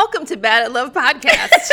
welcome to Bad at Love Podcast.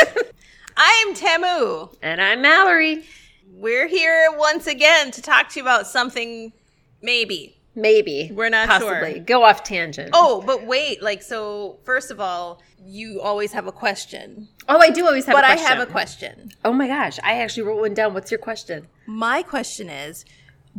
I'm Tamu. And I'm Mallory. We're here once again to talk to you about something maybe. Maybe. We're not Possibly. sure. Go off tangent. Oh, but wait, like so first of all, you always have a question. Oh, I do always have a question. but I have a question. Oh my gosh. I actually wrote one down. What's your question? My question is,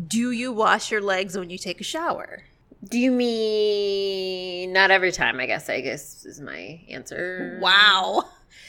do you wash your legs when you take a shower? Do you mean not every time? I guess. I guess is my answer. Wow.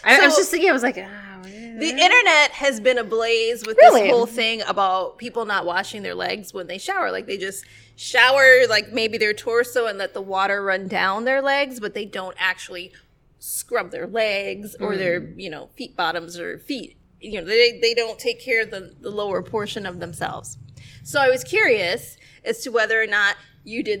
I, I was just thinking. I was like, oh, The internet has been ablaze with Really? this whole thing about people not washing their legs when they shower. Like they just shower, like maybe their torso and let the water run down their legs, but they don't actually scrub their legs or their, hmm. you know, feet bottoms or feet. You know, they, they don't take care of the, the lower portion of themselves. So I was curious as to whether or not you did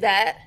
that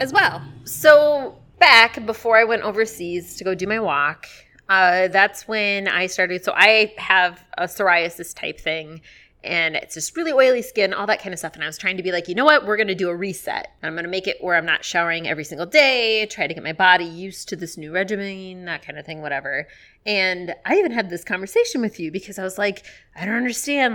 as well. So back before I went overseas to go do my walk, uh, that's when I started. So I have a psoriasis type thing, and it's just really oily skin, all that kind of stuff. And I was trying to be like, you know what, we're going to do a reset. I'm going to make it where I'm not showering every single day, try to get my body used to this new regimen, that kind of thing, whatever. And I even had this conversation with you because I was like, I don't understand.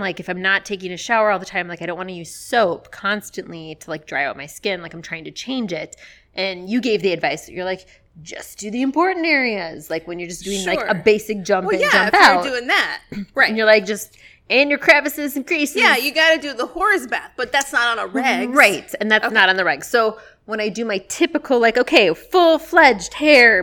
Like, if I'm not taking a shower all the time, like, I don't want to use soap constantly to like dry out my skin. Like, I'm trying to change it. And you gave the advice that you're like, just do the important areas. Like, when you're just doing like a basic jump Well, in, yeah, jump if out. you're doing that. Right. and you're like, just, and your crevices and creases. yeah, you got to do the horse bath, but that's not on a reg. Right. And that's not on the reg. So when I do my typical, like, okay, full fledged hair,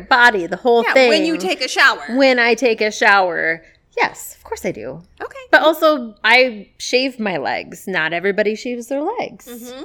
body, the whole Yeah, thing. when you take a shower. when I take a shower, yes, of course I do. okay. But also, I shave my legs. Not everybody shaves their legs. Mm-hmm.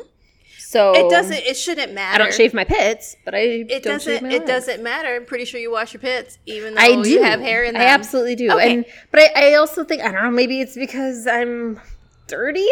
So. It doesn't. It shouldn't matter. I don't shave my pits, but I It don't shave doesn't. It doesn't matter. I'm pretty sure you wash your pits, even though I do you have hair in them. I absolutely do. Okay. And but I, I also think I don't know. Maybe it's because I'm dirtier.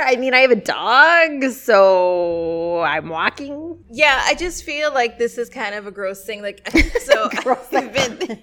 I mean, I have a dog, so I'm walking. Yeah, I just feel like this is kind of a gross thing. Like, so I've been,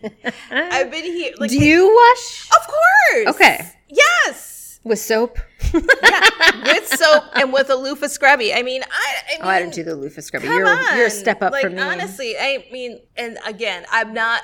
I've been here. Like, do you wash Of course. Okay. Yes. With soap? Yeah. with soap and with a loofah scrubby. I mean, I. I mean, Oh, I don't do the loofah scrubby. Come You're on. you're a step up like, from me. Honestly, I mean, and again, I'm not.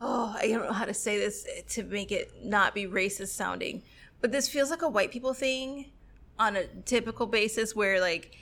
Oh, I don't know how to say this to make it not be racist sounding, but this feels like a white people thing on a typical basis where like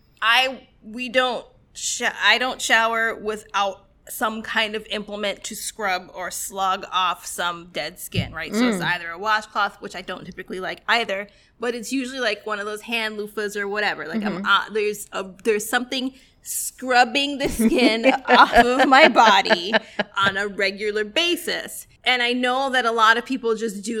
I we don't sh- I don't shower without some kind of implement to scrub or slug off some dead skin, right? So it's mm. either a washcloth, which I don't typically like either, but it's usually like one of those hand loofahs or whatever. Like I'm mm-hmm. uh, there's a there's something scrubbing the skin off of my body on a regular basis. And I know that a lot of people just do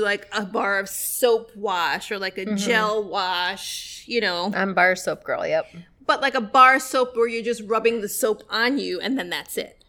like a bar of soap wash or like a mm-hmm. gel wash, you know I'm bar soap girl. Yep. but like a bar soap where you're just rubbing the soap on you and then that's it.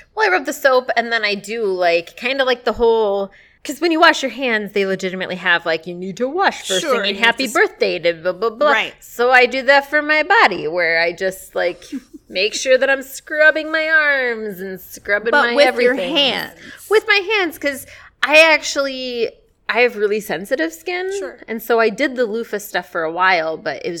Well, I rub the soap and then I do like kind of like the whole because when you wash your hands, they legitimately have like you need to wash first Sure, thing and happy to birthday to blah blah blah. Right. So I do that for my body where I just like make sure that I'm scrubbing my arms and scrubbing But my with your hands. With my hands because I actually. I have really sensitive skin. Sure. And so I did the loofah stuff for a while, but it was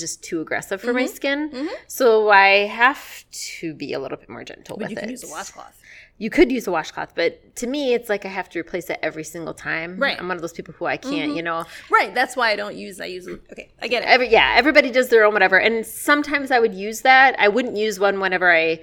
just too aggressive for Mm-hmm. my skin. So I have to be a little bit more gentle with you can it. use a washcloth. You could use a washcloth, but to me, it's like I have to replace it every single time. Right. I'm one of those people who I can't, you know. Right, that's why I don't use I use okay, I get it. Every yeah, everybody does their own whatever, and sometimes I would use that. I wouldn't use one whenever I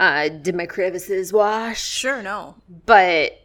uh, did my crevices wash, Sure, no. but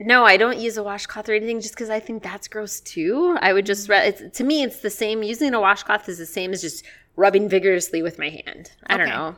no, I don't use a washcloth or anything just because I think that's gross too. I would just re- to me, it's the same. Using a washcloth is the same as just rubbing vigorously with my hand. I don't know. Okay.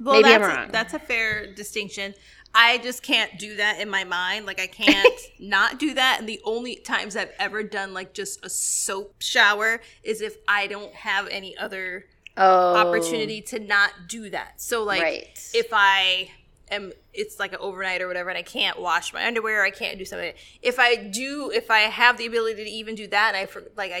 Well, Maybe I'm that's wrong. A, that's a fair distinction. I just can't do that in my mind. Like I can't not do that. And the only times I've ever done like just a soap shower is if I don't have any other Oh, opportunity to not do that. So like Right. if I am it's like an overnight or whatever and I can't wash my underwear, I can't do something. If I do if I have the ability to even do that and I for, like I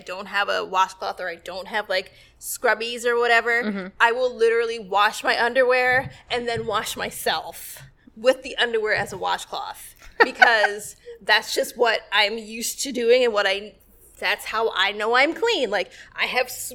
don't have a washcloth or I don't have like scrubbies or whatever, Mm-hmm. I will literally wash my underwear and then wash myself with the underwear as a washcloth because that's just what I'm used to doing and what I that's how I know I'm clean. Like I have s-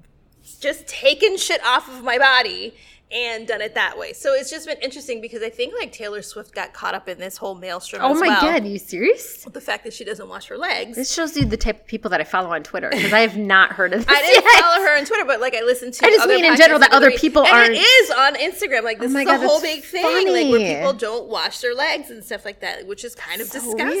just taken shit off of my body and done it that way. So it's just been interesting because I think like Taylor Swift got caught up in this whole maelstrom. Oh my well. god, are you serious? The fact that she doesn't wash her legs. This shows you the type of people that I follow on Twitter because I have not heard of this. I didn't yet. follow her on Twitter, but like I listened to. I just mean in general that other people aren't- It is on Instagram. Like oh this Oh is God, a whole big thing, like where people don't wash their legs and stuff like that, which is kind of So disgusting.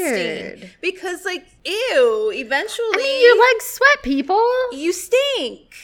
weird. Because like, ew, eventually I mean, your legs sweat, people. you stink.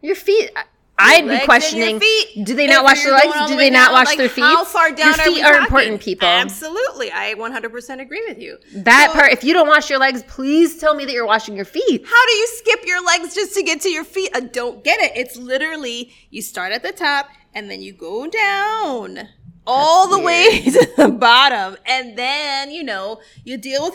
Your feet. I- I'd be questioning. Do they not wash their legs? Do they not wash like, their feet? How far down Your are feet we are important, people. Absolutely, I 100% agree with you. That So, part. If you don't wash your legs, please tell me that you're washing your feet. How do you skip your legs just to get to your feet? I don't get it. It's literally you start at the top and then you go down all the way to the bottom, and then you know you deal with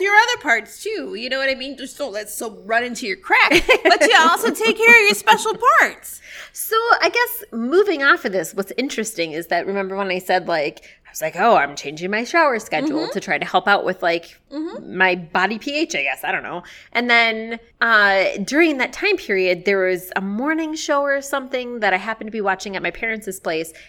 your other parts too. You know what I mean? Just don't let so run into your crack, but you also take care of your special parts. So I guess moving off of this, what's interesting is that remember when I said like was like, oh, I'm changing my shower schedule Mm-hmm. to try to help out with like my body pH, I guess. I don't know. And then uh, during that time period, there was a morning show or something that I happened to be watching at my parents' place,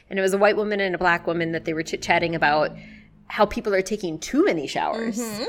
and it was a white woman and a black woman that they were chit chatting about how people are taking too many showers. Mm-hmm.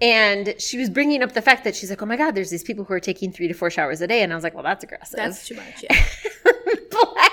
And she was bringing up the fact that she's like, oh my God, there's these people who are taking three to four showers a day. And I was like, well, that's aggressive That's too much. Yeah.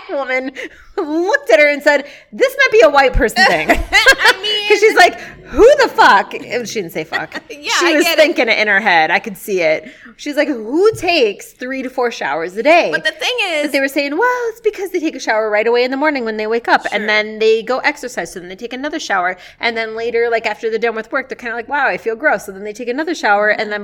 black woman looked at her and said, "This might be a white person thing." Because she's like, "Who the fuck?" She didn't say fuck. Yeah, she was get it. thinking it. in her head. I could see it. She's like, "Who takes three to four showers a day?" but the thing is, But they were saying, well, it's because they take a shower right away in the morning when they wake up, Sure. and then they go exercise, so then they take another shower, and then later, like after they're done with work, they're kind of like, wow, I feel gross, so then they take another shower, and then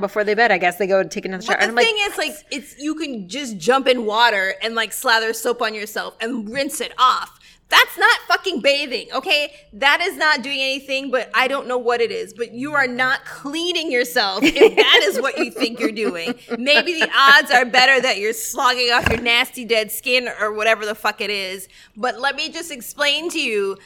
before they bed, I guess they go take another shower. But and the thing like, is, like, it's you can just jump in water and like slather soap on yourself and rinse it off. That's not fucking bathing, okay? That is not doing anything, but I don't know what it is. But you are not cleaning yourself if that is what you think you're doing. Maybe the odds are better that you're slogging off your nasty dead skin or whatever the fuck it is. But let me just explain to you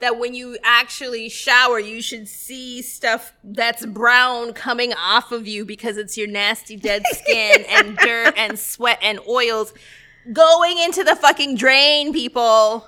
that when you actually shower, you should see stuff that's brown coming off of you because it's your nasty dead skin and dirt and sweat and oils going into the fucking drain, people.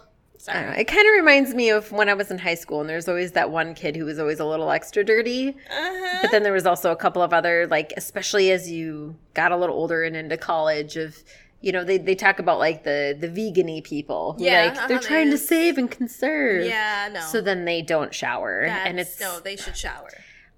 I don't know. It kind of reminds me of when I was in high school, and there's always that one kid who was always a little extra dirty. Uh-huh. But then there was also a couple of other, like, especially as you got a little older and into college, of you know, they, they talk about like the the vegan-y people. who, Yeah, like uh-huh, they're they trying to save and conserve. Yeah, no. So then they don't shower, and it's no, they should shower.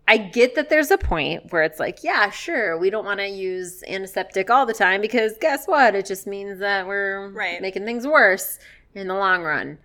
I get that there's a point where it's like, yeah, sure, we don't want to use antiseptic all the time because guess what? It just means that we're Right. making things worse in the long run.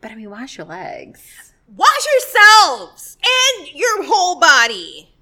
But I mean, wash your legs. Wash yourselves and your whole body.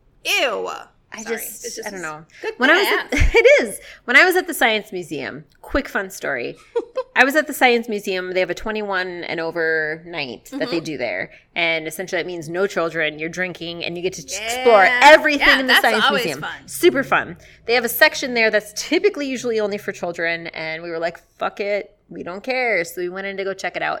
Ew. I Sorry. just, It's just I don't know. good When I was, at, it is. When I was at the Science Museum, quick fun story. I was at the Science Museum. They have a 21 and over night that Mm-hmm. they do there, and essentially it means no children. You're drinking, and you get to explore everything Yeah, in the Science Museum. fun. Super fun. They have a section there that's typically usually only for children, and we were like, "Fuck it." We don't care. So we went in to go check it out.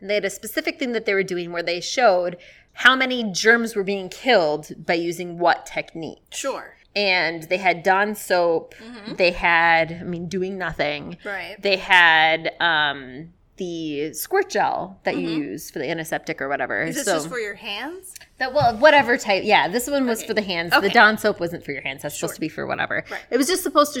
And they had a specific thing that they were doing where they showed how many germs were being killed by using what technique Sure. And they had Dawn soap. They had, I mean, doing nothing. Mm-hmm. Right. They had um, the squirt gel that you use for the antiseptic or whatever. Mm-hmm. Is this so just for your hands? that, well, whatever type. Yeah, this one was Okay. for the hands. Okay. The Dawn soap wasn't for your hands. That's supposed to be for whatever. Right. It was just supposed to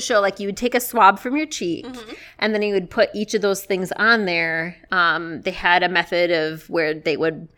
show like you would take a swab from your cheek, Mm-hmm. and then you would put each of those things on there. Um, they had a method of where they would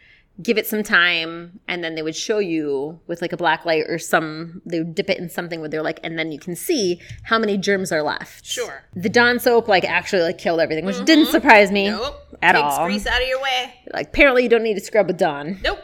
give it some time and then they would show you with like a black light or some they would dip it in something where they're like and then you can see how many germs are left Sure. the dawn soap like actually like killed everything which didn't surprise me Mm-hmm. Nope. at Takes all grease out of your way. like apparently you don't need to scrub with dawn Nope.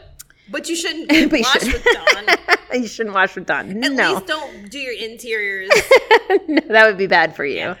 But you shouldn't But you wash should. with Dawn. you shouldn't wash with dawn At no least don't do your interiors. no, that would be bad for you.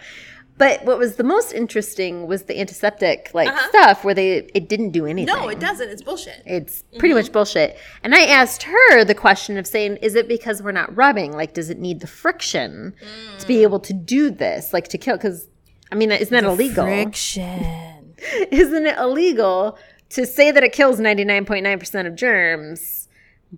But what was the most interesting was the antiseptic like Uh-huh. stuff where they it didn't do anything. no, it doesn't. It's bullshit. It's pretty Mm-hmm. much bullshit. And I asked her the question of saying, is it because we're not rubbing? Like, does it need the friction to Mm. be able to do this? Like to kill? Because I mean, isn't that illegal? Friction. Isn't it illegal to say that it kills ninety nine point nine percent of germs,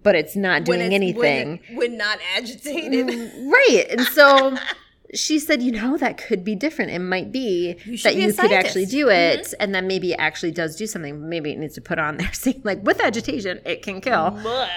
but it's not doing anything? When, when not agitated. Right. And so she said, you know, that could be different. It might be You that be you could actually do it, mm-hmm. and then maybe it actually does do something. Maybe it needs to put on there saying like with agitation, it can kill. Blah.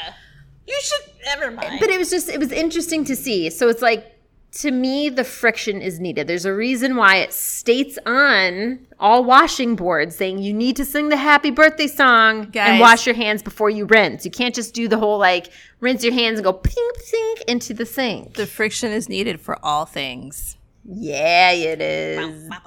You should never mind. But it was just it was interesting to see. So it's like to me the friction is needed. There's a reason why it states on all washing boards saying you need to sing the happy birthday song Guys. and wash your hands before you rinse. You can't just do the whole like rinse your hands and go pink pink into the sink. the friction is needed for all things. Yeah, it is. Bow,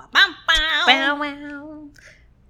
wow.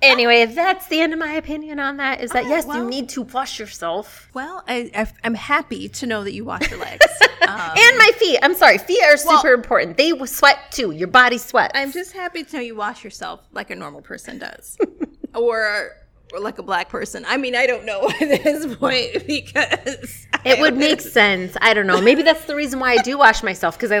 Anyway, that's the end of my opinion on that. Is that yes, well. you need to wash yourself Well, I, I'm happy to know that you wash your legs. um, and my feet. I'm sorry, feet are Well- super important. They sweat too. Your body sweats. I'm just happy to know you wash yourself like a normal person does, or or like a black person. I mean, I don't know at this point because It would make sense. I don't know. Maybe that's the reason why I do wash myself because I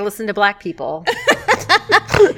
listen to black people.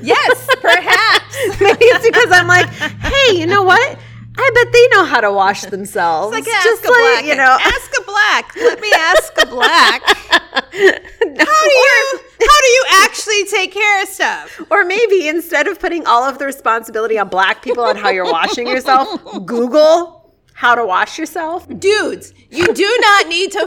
yes, perhaps. Maybe it's because I'm like, hey, you know what? I bet they know how to wash themselves. Like ask a black, you know. ask a black. Let me ask a black. How do you how do you actually take care of stuff? Or maybe instead of putting all of the responsibility on black people on how you're washing yourself, Google how to wash yourself. Dudes, you do not need to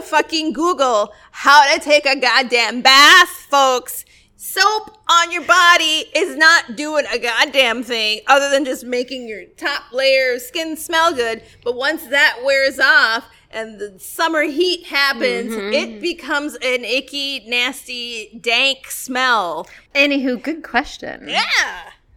fucking Google how to take a goddamn bath, folks. Soap on your body is not doing a goddamn thing other than just making your top layer of skin smell good. But once that wears off and the summer heat happens, mm-hmm. it becomes an icky, nasty, dank smell. Anywho, good question. Yeah.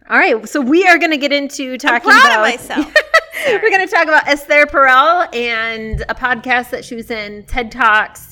All right, so we are going to get into talking proud of about myself. We're going to talk about Esther Perel and a podcast that she was in, TED Talks,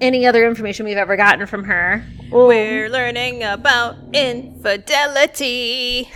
any other information we've ever gotten from her. We're learning about infidelity.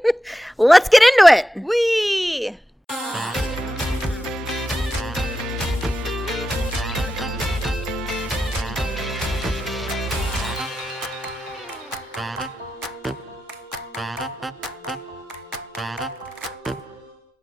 Let's get into it. Wee.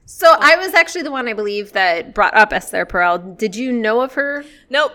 So I was actually the one I believe that brought up Esther Perel. Did you know of her? Nope.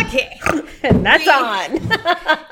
Okay. And that's on.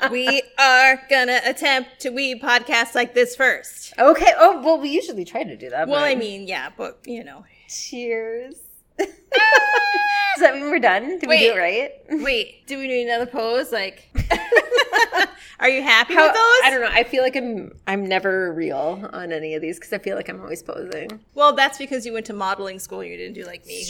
We are gonna attempt to weed podcasts like this first. okay. Oh, well, we usually try to do that. Well, but- I mean, yeah, but you know. cheers. Does that mean we're done? Did we do it right? Wait, do we need another pose? Like, are you happy How- with those? I don't know. I feel like I'm I'm never real on any of these because I feel like I'm always posing. Well, that's because you went to modeling school. and You didn't do like me, It's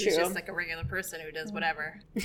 who's true. just like a regular person who does whatever.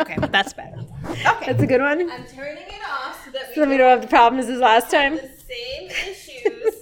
okay, that's better. Okay, That's a good one. I'm turning it off so that we So we don't don't have the problems as last time. the same issues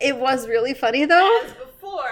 It was really funny though. as before.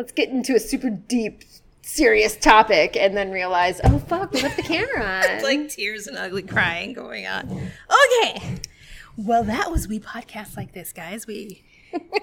Let's get into a super deep, serious topic and then realize, oh fuck, we left the camera on. It's like tears and ugly crying going on. Okay. Well, that was we podcast like this, guys. We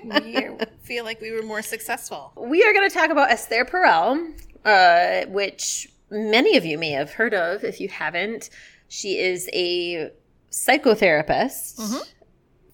we feel like we were more successful. we are going to talk about Esther Perel, uh, which many of you may have heard of. If you haven't, she is a psychotherapist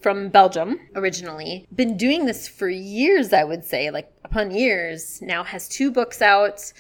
from Belgium originally. Been doing this for years, I would say, like upon years. Now has two books out.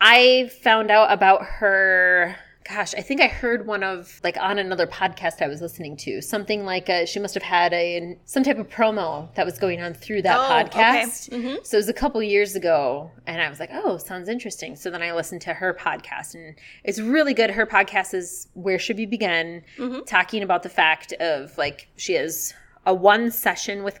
I found out about her. Gosh, I think I heard one of like on another podcast I was listening to. Something like uh she must have had a some type of promo that was going on through that Oh, okay. podcast. So it was a couple years ago, and I was like, "Oh, sounds interesting." So then I listened to her podcast, and it's really good. Her podcast is "Where Should We Begin," talking about the fact of like she has a one session with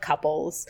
couples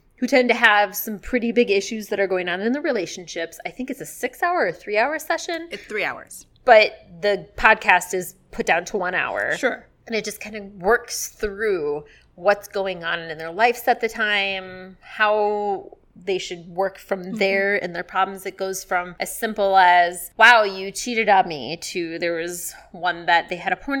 who tend to have some pretty big issues that are going on in the relationships. I think it's a six-hour or three-hour session, It's three hours. but the podcast is put down to one hour Sure. and it just kind of works through what's going on in their lives at the time, how they should work from mm-hmm. there and their problems. It goes from as simple as, wow, you cheated on me, to there was one that they had a porn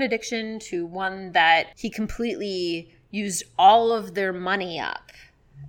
addiction, to one that he completely used all of their money up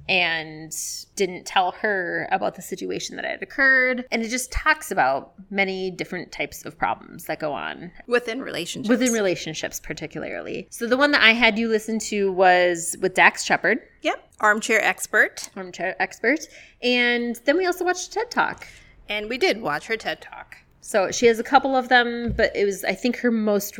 and didn't tell her about the situation that had occurred. And it just talks about many different types of problems that go on Within relationships. within relationships particularly so the one that i had you listen to was with dax shepard Yep. Armchair expert. armchair expert and then we also watched ted talk And we did watch her TED Talk. So she has a couple of them, but it was I think her most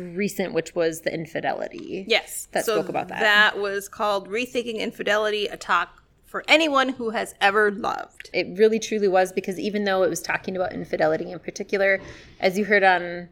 recent, which was the infidelity. Yes. That spoke about that. That was called Rethinking Infidelity, a talk for anyone who has ever loved. It really truly was because even though it was talking about infidelity in particular, as you heard on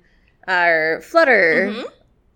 our Flutter, Mm-hmm.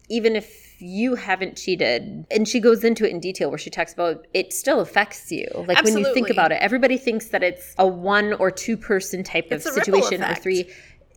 even if you haven't cheated, and she goes into it in detail where she talks about it still affects you. Like when you think about it, everybody thinks that it's a one or two person type It's of situation or three.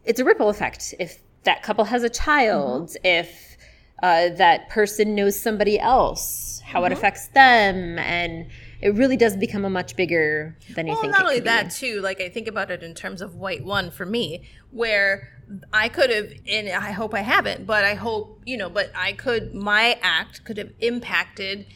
It's a ripple effect. If that couple has a child, Mm-hmm. if uh, that person knows somebody else, how Mm-hmm. it affects them, and it really does become a much bigger than you Well, think. not it only could be. that too. Like I think about it in terms of white one for me, where I could have, and I hope I haven't, but I hope you know, but I could. My act could have impacted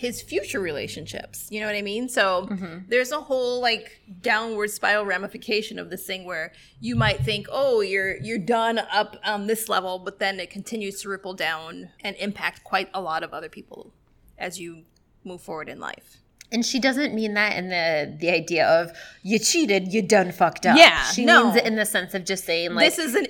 his future relationships. You know what I mean? So Mm-hmm. there's a whole like downward spiral ramification of this thing where you might think, oh, you're you're done up on this level, but then it continues to ripple down and impact quite a lot of other people as you move forward in life. And she doesn't mean that in the the idea of you cheated, you done fucked up. Yeah, she no. means it in the sense of just saying like this is an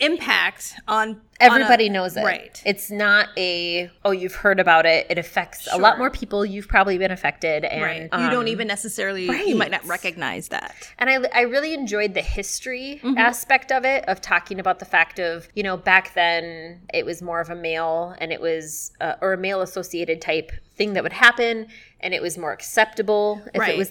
impact on everybody on a- knows it. right? It's not a oh you've heard about it. It affects a lot more people. You've probably been affected, and right. you um, don't even necessarily. You might not recognize that. And I, I really enjoyed the history Mm-hmm. aspect of it, of talking about the fact of, you know, back then it was more of a male and it was, uh, or a male associated type thing that would happen. And it was more acceptable if it was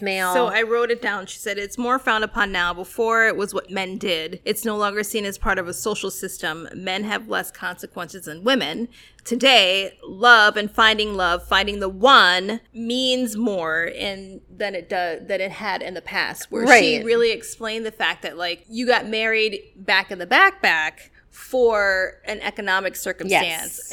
male. So I wrote it down. She said it's more frowned upon now. Before it was what men did. It's no longer seen as part of a social system. Men have less consequences than women. Today, love and finding love, finding the one means more in than it does than it had in the past. Where she really explained the fact that like you got married back in the back backpack for an economic circumstance Yes.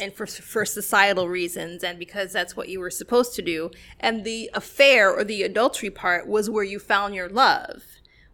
and for for societal reasons and because that's what you were supposed to do and the affair or the adultery part was where you found your love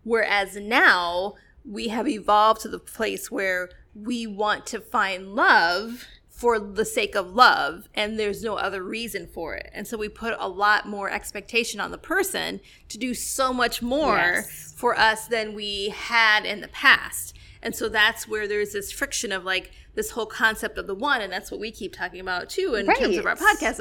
whereas now we have evolved to the place where we want to find love for the sake of love and there's no other reason for it and so we put a lot more expectation on the person to do so much more Yes. for us than we had in the past and so that's where there's this friction of like this whole concept of the one, and that's what we keep talking about too in terms of our podcast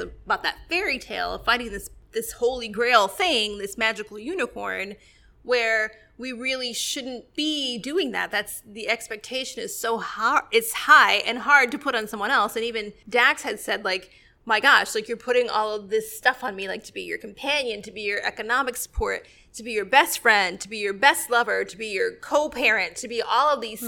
about that fairy tale of finding this this holy grail thing, this magical unicorn, where we really shouldn't be doing that. That's the expectation is so hard, it's high and hard to put on someone else. And even Dax had said like. My gosh, like you're putting all of this stuff on me, like to be your companion, to be your economic support, to be your best friend, to be your best lover, to be your co parent, to be all of these Mm-hmm.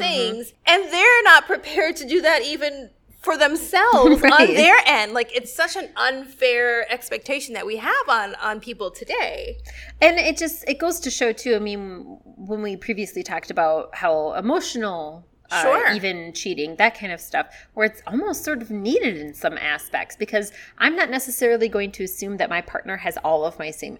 things. And they're not prepared to do that even for themselves on their end. Like it's such an unfair expectation that we have on on people today. and it just it goes to show too i mean when we previously talked about how emotional uh, Sure. even cheating that kind of stuff where it's almost sort of needed in some aspects because i'm not necessarily going to assume that my partner has all of my same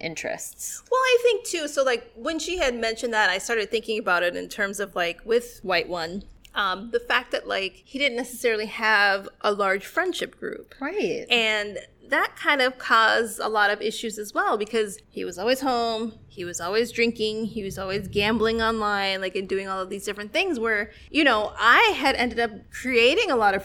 interests Well, I think too. So, like when she had mentioned that, I started thinking about it in terms of like with White One, um, the fact that like he didn't necessarily have a large friendship group, right and that kind of caused a lot of issues as well because he was always home, he was always drinking, he was always gambling online, like and doing all of these different things. Where you know I had ended up creating a lot of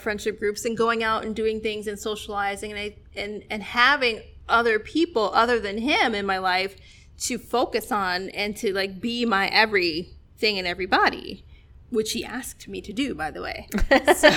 friendship groups and going out and doing things and socializing, and I and and having other people other than him in my life to focus on and to like be my everything and everybody which he asked me to do by the way so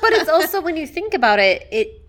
but it's also when you think about it it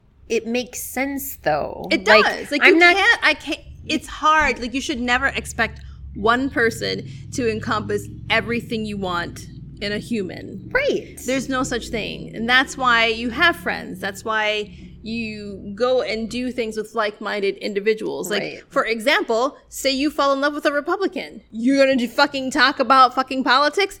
it makes sense though It does. Like, i'm you not can't. I can't. It's hard. Like you should never expect one person to encompass everything you want in a human. right There's no such thing, and that's why you have friends. That's why you go and do things with like-minded individuals. Like, Right. for example, say you fall in love with a Republican. You're gonna do fucking talk about fucking politics?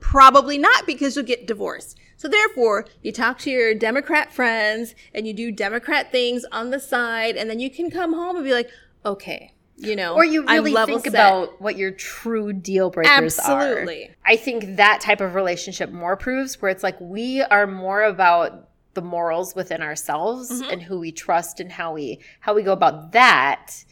Probably not, because you'll get divorced. So therefore, you talk to your Democrat friends and you do Democrat things on the side, and then you can come home and be like, okay, you know, or you really think set. about what your true deal breakers Absolutely. are. Absolutely. I think that type of relationship more proves where it's like we are more about the morals within ourselves Mm-hmm. and who we trust and how we how we go about that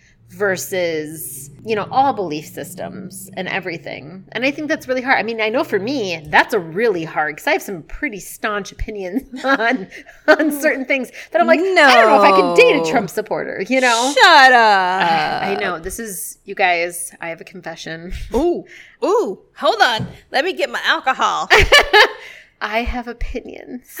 versus you know all belief systems and everything and i think that's really hard i mean i know for me that's a really hard because i have some pretty staunch opinions on on certain things that i'm like no. i don't know if i can date a trump supporter you know Shut up. i know this is you guys i have a confession Ooh, ooh. Hold on. Let me get my alcohol. i have opinions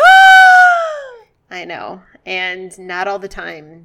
i know and not all the time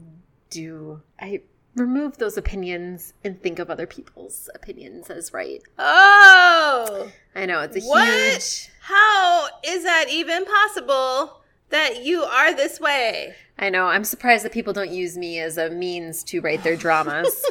do i remove those opinions and think of other people's opinions as right. oh, I know it's a What? huge. how is that even possible that you are this way? I know. I'm surprised that people don't use me as a means to write their dramas.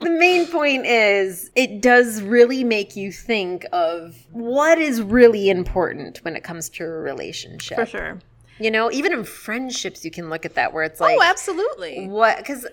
the main point is it does really make you think of what is really important when it comes to a relationship. For sure. You know, even in friendships, you can look at that where it's oh, like, oh, absolutely. what because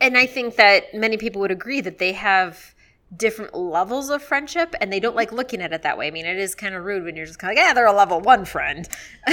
and i think that many people would agree that they have different levels of friendship and they don't like looking at it that way i mean it is kind of rude when you're just kind of like yeah they're a level one friend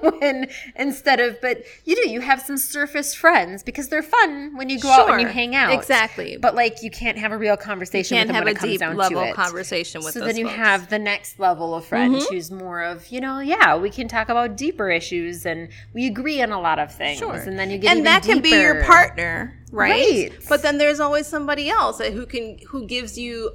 when instead of but you do you have some surface friends because they're fun when you go out and you hang out Exactly. but like you can't have a real conversation Can't with them have when a it comes deep down level to it conversation with so then you folks. Mm-hmm. have the next level of friend who's more of you know yeah we can talk about deeper issues and we agree on a lot of things Sure. and then you get and that can be your partner, right? Right. But then there's always somebody else who can who gives you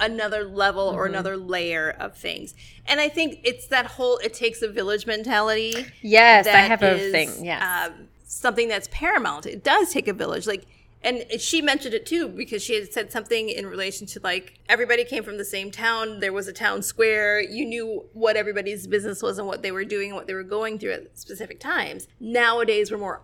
another level Mm-hmm. or another layer of things. And I think it's that whole it takes a village mentality. Yes, I have a thing. Yes. um, something that's paramount. It does take a village, like. And she mentioned it too because she had said something in relation to like everybody came from the same town. There was a town square. You knew what everybody's business was and what they were doing and what they were going through at specific times. Nowadays, we're more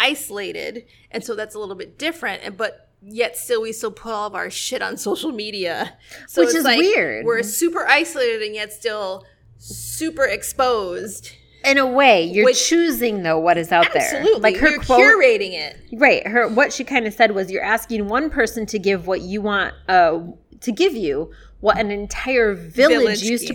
isolated, and so that's a little bit different. And but yet still, we still put all of our shit on social media, so Which it's is like weird. We're super isolated and yet still super exposed. In a way, you're Which- choosing though what is out there. Absolutely, Like her you're quote, curating it. right? Her what she kind of said was, "You're asking one person to give what you want uh, to give you what an entire village, Village used to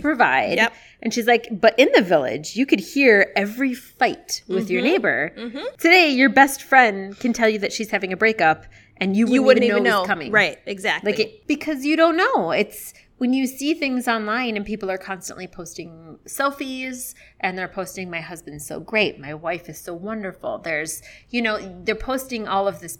provide." Yep. And she's like, "But in the village, you could hear every fight with Mm-hmm. your neighbor. Today, your best friend can tell you that she's having a breakup, and you wouldn't, You wouldn't even even know, know. coming. Right, exactly. Like it, because you don't know. It's when you see things online and people are constantly posting selfies and they're posting my husband's so great, my wife is so wonderful. There's, you know, they're posting all of this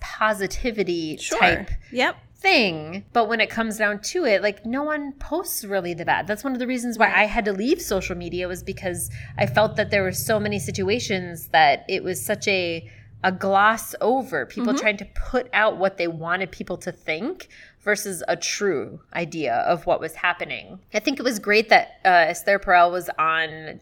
positivity sure. type Yep. thing. But when it comes down to it, like no one posts really the bad. That's one of the reasons why I had to leave social media was because I felt that there were so many situations that it was such a a gloss over people mm-hmm. trying to put out what they wanted people to think versus a true idea of what was happening. I think it was great that uh, Esther Perel was on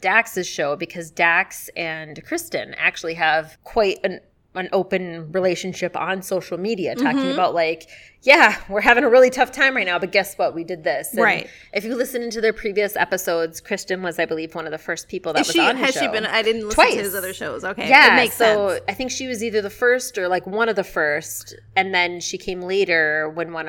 Dax's show because Dax and Kristen actually have quite an an open relationship on social media talking about like yeah we're having a really tough time right now but guess what we did this And Right. if you listen into their previous episodes kristen was i believe one of the first people that Is was she on has show. she been? I didn't listen Twice. to his other shows. Okay, yeah it makes so sense. i think she was either the first or like one of the first and then she came later when one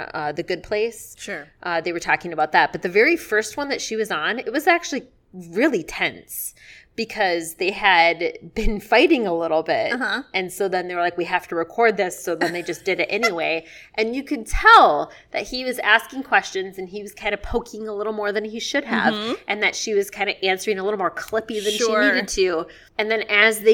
uh, the good place Sure. uh, they were talking about that. But the very first one that she was on, it was actually really tense because they had been fighting a little bit. Uh-huh. And so then they were like, we have to record this. So then they just did it anyway. and you could tell that he was asking questions and he was kind of poking a little more than he should have. And that she was kind of answering a little more clippy than Sure. she needed to. And then as they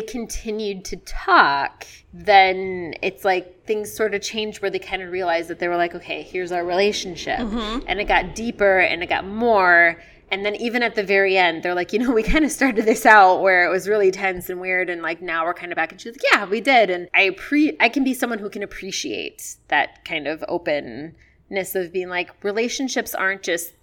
continued to talk, then it's like things sort of changed where they kind of realized that they were like, okay, here's our relationship. And it got deeper and it got more. And then even at the very end, they're like, you know, we kind of started this out where it was really tense and weird, and like now we're kind of back. And she's like, yeah, we did. And I pre, I can be someone who can appreciate that kind of openness of being like, relationships aren't just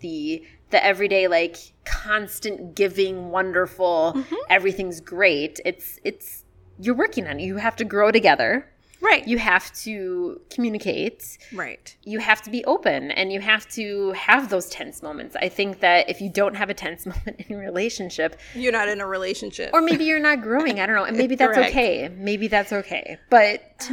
the the everyday like constant giving, wonderful, mm-hmm. everything's great. It's it's you're working on it. You have to grow together. Right. You have to communicate right. you have to be open and you have to have those tense moments. I think that if you don't have a tense moment in a relationship, You're not in a relationship. or maybe you're not growing, I don't know, and maybe that's Correct. okay. Maybe that's okay. But to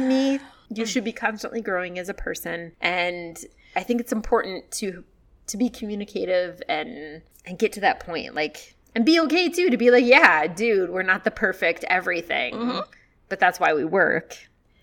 me, you should be constantly growing as a person and I think it's important to to be communicative and and get to that point like and be okay too to be like, yeah, dude, we're not the perfect everything. Mm-hmm. But that's why we work.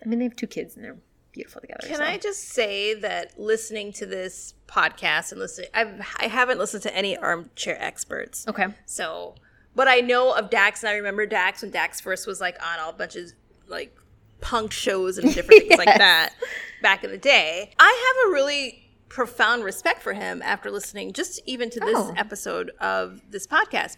I mean, they have two kids and they're beautiful together. Can so. I just say that listening to this podcast and listening, I've, I haven't listened to any armchair experts. Okay. So, but I know of Dax, and I remember Dax when Dax first was like on all bunches like punk shows and different things like that back in the day. I have a really profound respect for him after listening just even to this Oh. episode of this podcast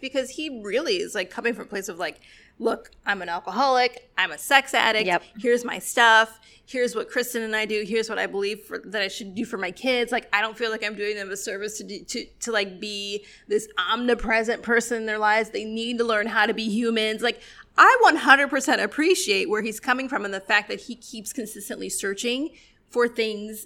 because he really is like coming from a place of like look i'm an alcoholic i'm a sex addict Yep. here's my stuff here's what kristen and i do here's what i believe for, that i should do for my kids. Like i don't feel like i'm doing them a service to do, to to like be this omnipresent person in their lives. They need to learn how to be humans. Like i 100% appreciate where he's coming from and the fact that he keeps consistently searching for things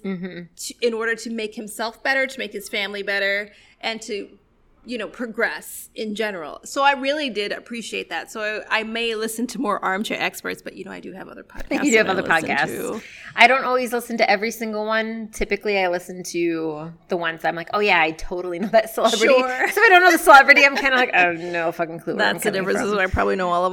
mm-hmm. to, in order to make himself better to make his family better and to you know progress in general so i really did appreciate that so i, I may listen to more armchair experts but you know i do have other podcasts You do have that I other podcasts. to. I don't always listen to every single one. Typically, I listen to the ones I'm like, oh yeah, I totally know that celebrity. Sure. So if I don't know the celebrity, I'm kind of like, oh no fucking clue. that's the difference is from. i probably know all of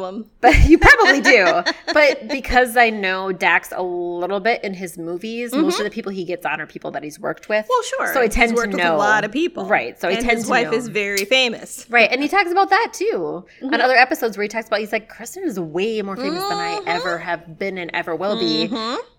them But you probably do. but because I know Dax a little bit in his movies, most of the people he gets on are people that he's worked with. Mm-hmm. well sure So I He's tend to worked with know a lot of people Right. So I and tend his to wife know. is very famous Right, and he talks about that too Mm-hmm. on other episodes where he talks about he's like Kristen is way more famous than I Mm-hmm. ever have been and ever will be,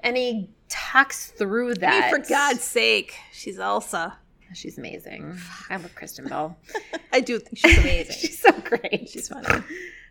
and he talks through that. I mean, for god's sake she's elsa she's amazing. I love Kristen Bell. i do think she's amazing she's so great. she's funny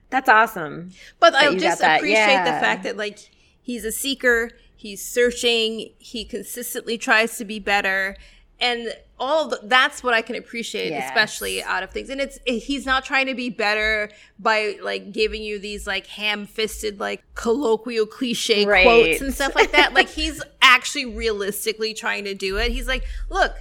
That's awesome. But that I just appreciate Yeah. the fact that like he's a seeker, he's searching, he consistently tries to be better, and all of the, that's what I can appreciate, Yes. especially out of things. And it's eh, he's not trying to be better by like giving you these like ham-fisted like colloquial cliche Right. quotes and stuff like that. like he's actually realistically trying to do it. He's like, look,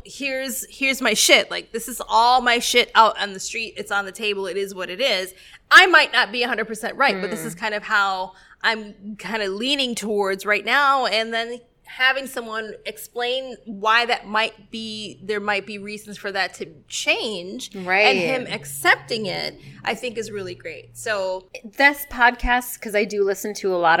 here's here's my shit. Like this is all my shit out on the street. It's on the table. It is what it is. I might not be 100% right, but this is mm. kind of how I'm kind of leaning towards right now and then having someone explain why that might be there might be reasons for that to change Right. and him accepting it i think is really great so This podcast, because I do listen to a lot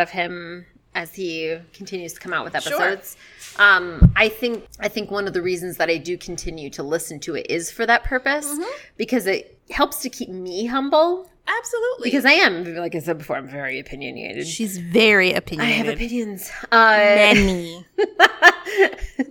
of him as he continues to come out with episodes. Um, I think I think one of the reasons that I do continue to listen to it is for that purpose, Mm-hmm. because it helps to keep me humble. Absolutely Because I am, like I said before, I'm very opinionated. she's very opinionated. I have opinions. Uh, many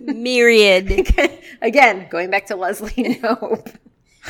myriad again, going back to Leslie Nope.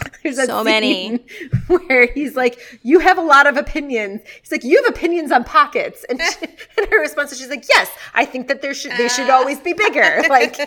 There's So many. where he's like, "You have a lot of opinions." He's like, "You have opinions on pockets," and, she, and her response is, "She's like, yes, I think that there should they should always be bigger." Like,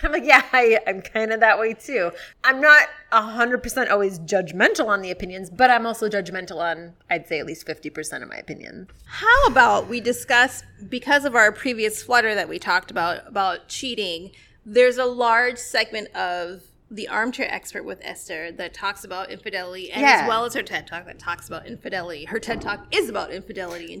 I'm like, yeah, I, I'm kind of that way too. I'm not hundred percent always judgmental on the opinions, but I'm also judgmental on, I'd say, at least fifty percent of my opinions. How about we discuss because of our previous flutter that we talked about about cheating? There's a large segment of the armchair expert with Esther that talks about infidelity, and Yeah. as well as her TED talk that talks about infidelity. Her TED talk is about infidelity in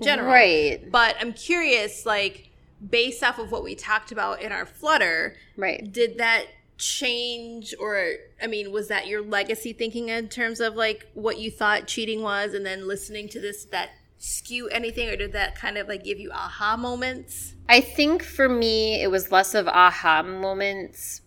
general, Right. But I'm curious, like based off of what we talked about in our flutter, Right. did that change or i mean was that your legacy thinking in terms of like what you thought cheating was and then listening to this that skew anything or did that kind of like give you aha moments I think for me, it was less of aha moments,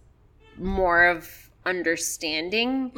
more of understanding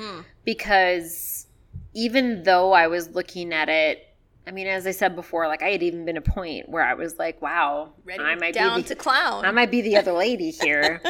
because even though I was looking at it, I mean, as I said before, like I had even been a point where I was like, wow, ready I might down be the, to clown I might be the other lady here.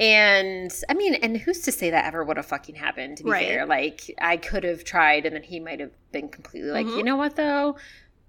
and I mean, and who's to say that ever would have fucking happened, to be Right. fair? Like, I could have tried, and then he might have been completely like, Mm-hmm. you know what, though?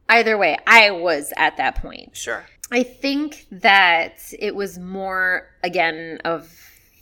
Either way, I was at that point. sure I think that it was more again of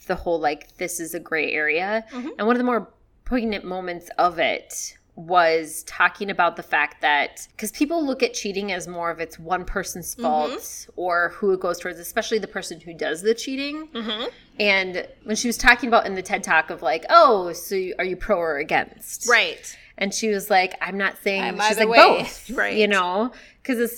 the whole like this is a gray area. Mm-hmm. And one of the more poignant moments of it was talking about the fact that because people look at cheating as more of it's one person's Mm-hmm. fault or who it goes towards, especially the person who does the cheating. Mm-hmm. And when she was talking about in the TED talk of like, oh, so you- are you pro or against? right And she was like, I'm not saying I'm she's like way. both. Right. You know? Because it's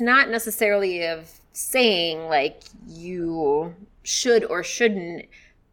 not necessarily of saying like you should or shouldn't,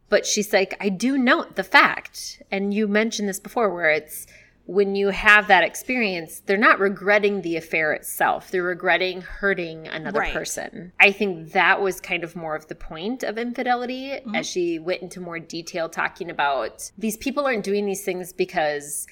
but she's like, I do note the fact. And you mentioned this before where it's when you have that experience, they're not regretting the affair itself. They're regretting hurting another Right. person. I think that was kind of more of the point of infidelity Mm-hmm. as she went into more detail talking about these people aren't doing these things because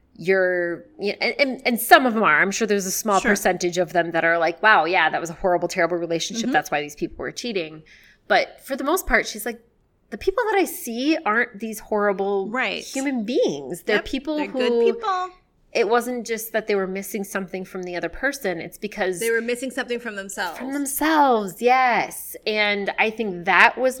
you're you know, and, and, some of them are i'm sure there's a small Sure. percentage of them that are like wow yeah that was a horrible terrible Mm-hmm. relationship that's why these people were cheating but for the most part she's like the people that i see aren't these horrible Right. human beings they're Yep, people They're who good people. it wasn't just that they were missing something from the other person it's because They were missing something from themselves. from themselves yes and i think that was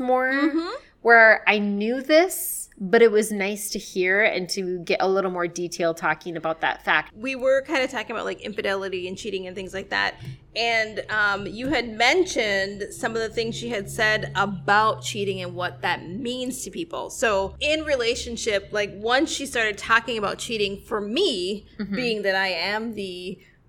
more Mhm. where i knew this but it was nice to hear and to get a little more detail talking about that fact we were kind of talking about like infidelity and cheating and things like that. And um, you had mentioned some of the things she had said about cheating and what that means to people. So, in relationship, like once she started talking about cheating, for me, being that I am the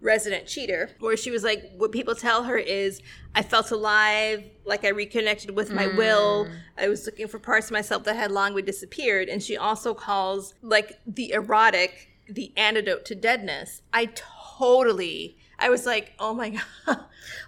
resident cheater, where she was like, what people tell her is, I felt alive, like I reconnected with my will. Mm. I was looking for parts of myself that had long disappeared. And she also calls like the erotic the antidote to deadness. I totally, I was like, oh my God.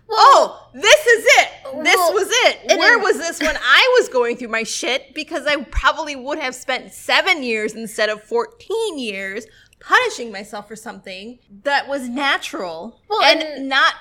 oh, this is it. This was it. and Where was this when I was going through my shit? Because I probably would have spent seven years instead of 14 years punishing myself for something that was natural Well, and, and- not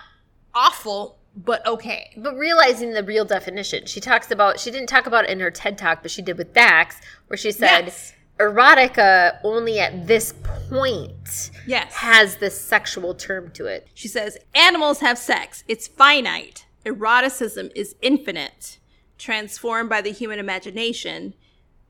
awful, but okay. but realizing the real definition she talks about she didn't talk about it in her ted talk but she did with dax where she said Yes. erotica only at this point Yes. has this sexual term to it She says, animals have sex. It's finite. Eroticism is infinite. Transformed by the human imagination,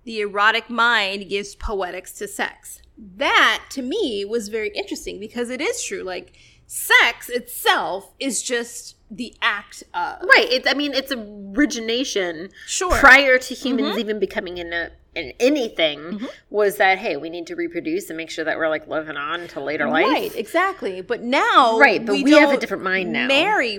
the erotic mind gives poetics to sex. That, to me, was very interesting because it is true. Like, sex itself is just the act of. right it, i mean it's origination Sure. prior to humans mm-hmm. even becoming in a in anything mm-hmm. was that hey we need to reproduce and make sure that we're like living on to later life Right, exactly. But now, Right, but we have a different mind now. Marry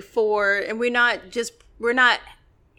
for, and we're not just we're not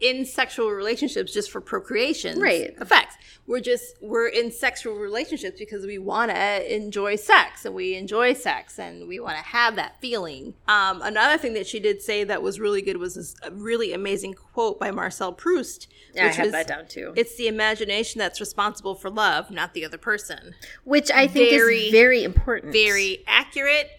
in sexual relationships just for procreation. Right. Effects. We're just we're in sexual relationships because we want to enjoy sex and we enjoy sex and we want to have that feeling. Um, another thing that she did say that was really good was this a really amazing quote by Marcel Proust. Yeah, I which have was, that down too. It's the imagination that's responsible for love, not the other person. which i think very, is very important Very accurate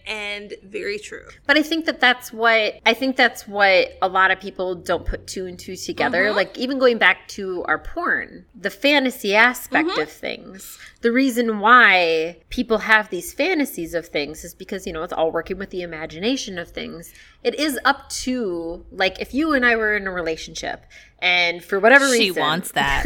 and very true. But I think that that's what I think that's what a lot of people don't put two and two together. Mm-hmm. Like even going back to our porn, the fantasy aspect Mm-hmm. of things. The reason why people have these fantasies of things is because you know it's all working with the imagination of things. It is up to like if you and I were in a relationship and for whatever reason She wants that.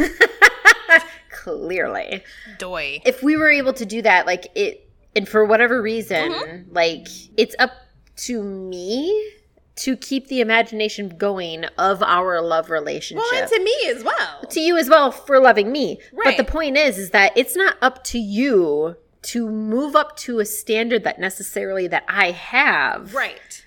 clearly Doy. if we were able to do that, like it, and for whatever reason, Mm-hmm. like it's up to me to keep the imagination going of our love relationship. Well, and to me as well. to you as well for loving me. But the point is, is that it's not up to you to move up to a standard that necessarily that I have Right.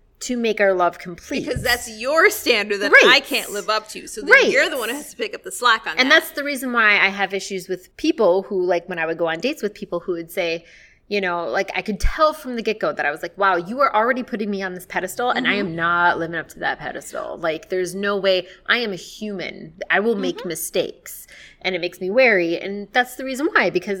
to make our love complete. Because that's your standard that Right. I can't live up to. So then Right. you're the one who has to pick up the slack on and that. And that's the reason why I have issues with people who, like, when I would go on dates with people who would say, you know, like I could tell from the get go that I was like, wow, you are already putting me on this pedestal and I Mm-hmm. am not living up to that pedestal. Like, there's no way I am a human. I will make Mm-hmm. mistakes and it makes me wary. And that's the reason why, because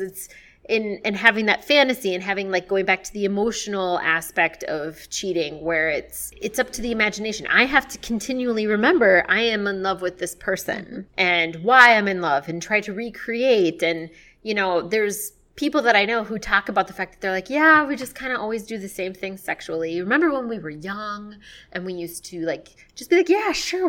it's, in, and having that fantasy and having like going back to the emotional aspect of cheating where it's it's up to the imagination i have to continually remember i am in love with this person and why i'm in love and try to recreate and you know there's people that i know who talk about the fact that they're like yeah we just kind of always do the same thing sexually remember when we were young and we used to like just be like yeah sure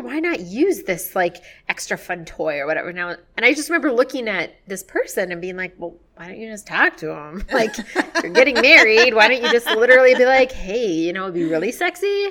why not use this like extra fun toy or whatever now and i just remember looking at this person and being like well why don't you just talk to him? Like, you're getting married. Why don't you just literally be like, hey, you know, it'd be really sexy?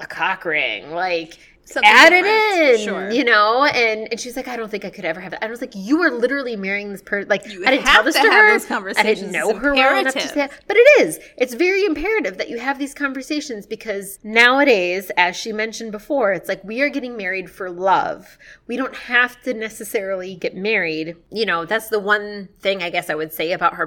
A cock ring. Like, Something add it in, Sure. you know? And and she's like, I don't think I could ever have it. I was like, you are literally marrying this person. Like, You I didn't have tell this to to, have her. I didn't know her well enough to say that. But it is. It's very imperative that you have these conversations because nowadays, as she mentioned before, it's like we are getting married for love. We don't have to necessarily get married. You know, that's the one thing I guess I would say about her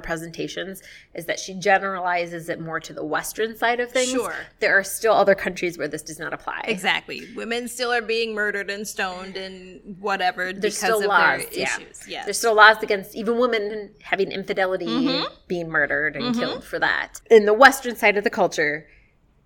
presentations is that she generalizes it more to the Western side of things. Sure. There are still other countries where this does not apply. Exactly. Women still are being murdered and stoned and whatever There's because still of laws. their yeah. issues. Yes. There's still laws against even women having infidelity, Mm-hmm. being murdered and killed for that. In the Western side of the culture,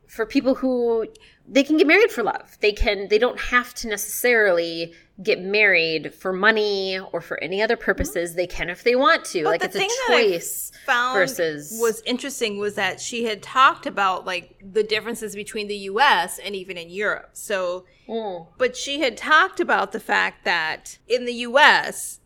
for people who they can get married for love. They can they don't have to necessarily get married for money or for any other purposes. They can if they want to. like the it's a thing that I choice found versus was interesting was that she had talked about like the differences between the US and even in Europe. So Mm. but she had talked about the fact that in the US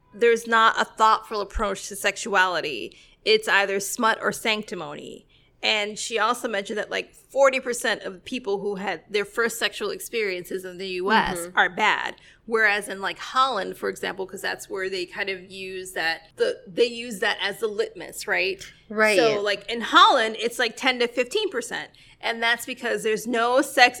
there's not a thoughtful approach to sexuality. It's either smut or sanctimony. And she also mentioned that like 40% of people who had their first sexual experiences in the US Mm-hmm. are bad. Whereas in like Holland, for example, because that's where they kind of use that, the they use that as the litmus, right? Right. So like in Holland, it's like 10 to 15%. And that's because there's no sex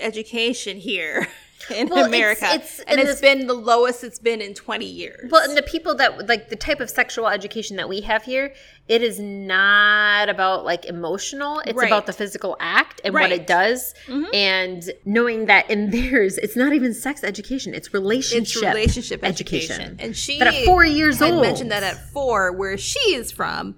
education here in Well, America. it's- and and it's been the lowest it's been in 20 years. Well, and the people that like the type of sexual education that we have here, it is not about like emotional. It's Right. about the physical act and what it does, mm-hmm. and knowing that in theirs, it's not even sex education; it's relationship. it's relationship education. And she at four years had old, mentioned that at four, where she is from,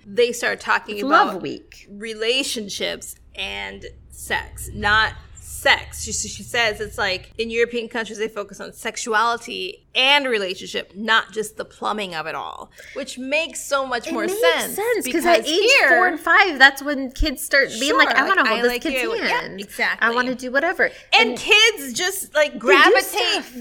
they start talking it's about Love Week. relationships and sex, not sex. She, she says it's like in European countries, they focus on sexuality and relationship, not just the plumbing of it all, which makes so much It more makes sense. sense because at age four and five, that's when kids start being like, "I want to like, hold I this like kid's you. Yeah, hand. exactly. I want to do whatever." and kids just like gravitate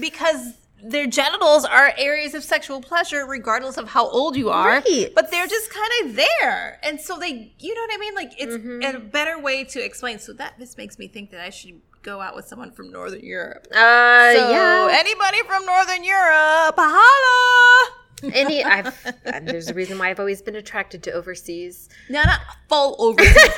because their genitals are areas of sexual pleasure regardless of how old you are Right. but they're just kind of there and so they you know what i mean like it's Mm-hmm. a better way to explain so that this makes me think that i should go out with someone from northern europe. Uh, so yeah, anybody from northern europe holla! Any. I've, and there's a reason why I've always been attracted to overseas. no not full overseas.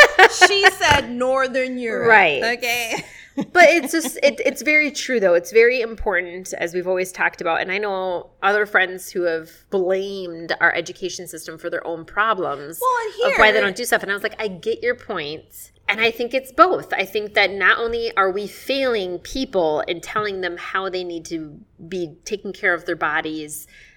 She said northern europe Right. okay? But it's just it, it's very true though. It's very important as we've always talked about and i know other friends who have blamed our education system for their own problems Well, and of why they don't do stuff. And i was like i get your point and i think it's both. I think that not only are we failing people and telling them how they need to be taking care of their bodies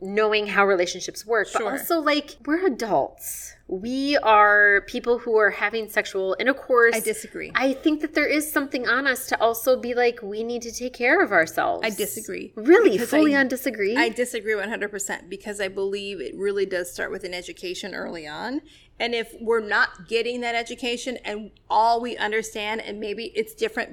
knowing how relationships work but also like we're adults we are people who are having sexual intercourse i disagree I think that there is something on us to also be like, we need to take care of ourselves. I disagree. Really, Because fully I- on disagree. I disagree 100% because I believe it really does start with an education early on. And if we're not getting that education and all we understand, and maybe it's different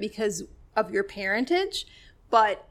because of your parentage, but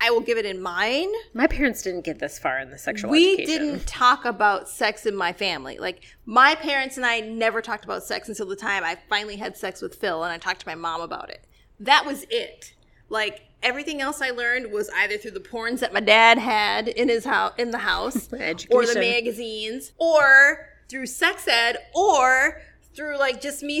I will give it in mine. My parents didn't get this far in the sexual We education. didn't talk about sex in my family. Like, my parents and I never talked about sex until the time I finally had sex with Phil and I talked to my mom about it. That was it. Like, everything else I learned was either through the porns that my dad had in his house, in the house, or the magazines, or through sex ed, or through like just me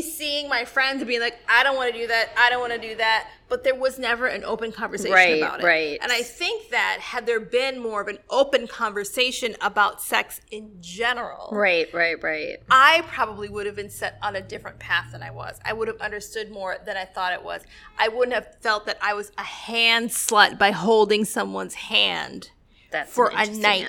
seeing my friends and being like, I don't want to do that, I don't want to do that. But there was never an open conversation Right, about it. right. And I think that had there been more of an open conversation about sex in general, Right, right, right. I probably would have been set on a different path than I was. I would have understood more than I thought it was. I wouldn't have felt that I was a hand slut by holding someone's hand That's for a night.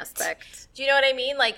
aspect. Do you know what I mean? Like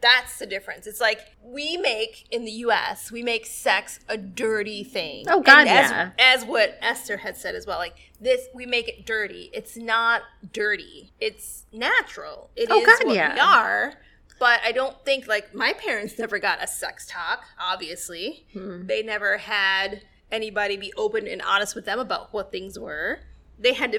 that's the difference. It's like we make in the US, we make sex a dirty thing. Oh, God, as, yeah. As what Esther had said as well. Like this we make it dirty. It's not dirty. It's natural. It is Oh, God, what yeah. we are. But I don't think like my parents never got a sex talk, obviously. Hmm. They never had anybody be open and honest with them about what things were. They had to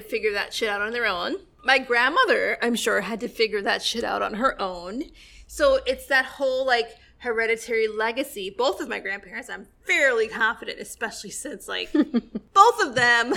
figure that shit out on their own. My grandmother, I'm sure, had to figure that shit out on her own. So it's that whole like hereditary legacy. Both of my grandparents, I'm fairly confident, especially since like both of them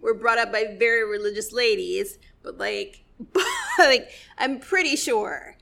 were brought up by very religious ladies, but like, like I'm pretty sure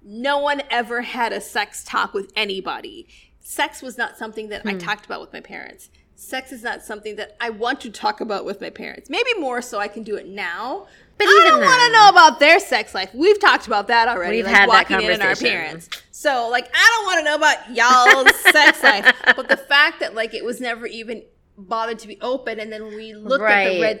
no one ever had a sex talk with anybody. Sex was not something that I hmm. talked about with my parents. Sex is not something that I want to talk about with my parents. Maybe more so I can do it now. But I don't want to know about their sex life. We've talked about that already. We've like had that walking in our parents. So like I don't want to know about y'all's sex life. But the fact that like it was never even bothered to be open and then when we looked at the red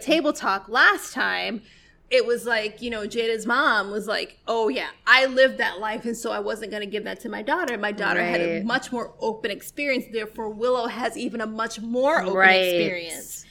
table talk last time, it was like, you know, Jada's mom was like, "Oh yeah, I lived that life and so I wasn't going to give that to my daughter. My daughter had a much more open experience. Therefore, Willow has even a much more open Right. experience."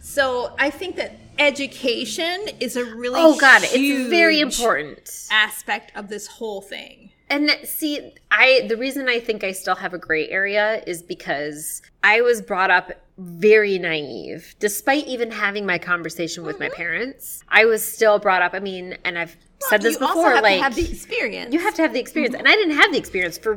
So, I think that education is a really Oh god, it's very important. aspect of this whole thing. And see, I the reason I think I still have a gray area is because I was brought up very naive. Despite even having my conversation with my mm-hmm. parents, I was still brought up. I mean, and I've said this before. like to have the experience. you have to have the experience, mm-hmm. and I didn't have the experience for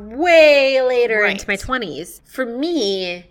way later Right. into my twenties. For me,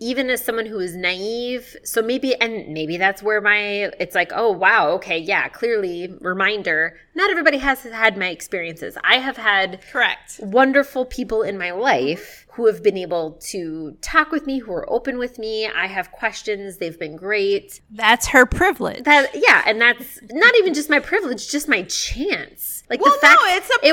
even as someone who is naive so maybe and maybe that's where my it's like oh wow okay yeah clearly reminder not everybody has had my experiences. I have had correct. wonderful people in my mm-hmm. life who have been able to talk with me who are open with me. I have questions. They've been great. That's her privilege. that yeah and that's not even just my privilege just my chance like well, the fact no, it's a it-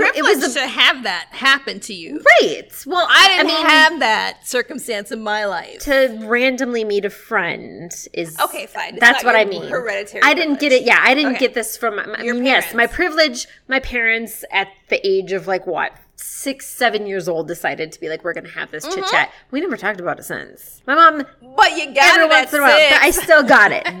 privilege it, was a, to have that happen to you. right well I didn't mean, have that circumstance in my life. to randomly meet a friend is Okay, fine. It's That's what I mean. hereditary I didn't get it. Yeah, I didn't Okay. get this from. I Your mean, yes, my privilege. My parents at the age of like what six, seven years old decided to be like, we're going to have this Mm-hmm. chit chat. We never talked about it since. My mom But you got every it once in a while, but I still got it.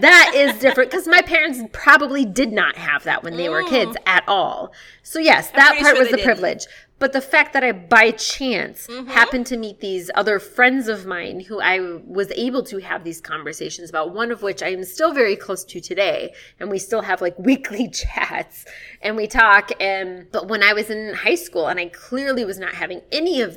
That is different because my parents probably did not have that when they were kids at all. So yes, that Mm. part sure was the didn't. privilege. But the fact that I, by chance, Mm-hmm. happened to meet these other friends of mine who I was able to have these conversations about, one of which I am still very close to today, and we still have like weekly chats and we talk. And but when I was in high school and I clearly was not having any of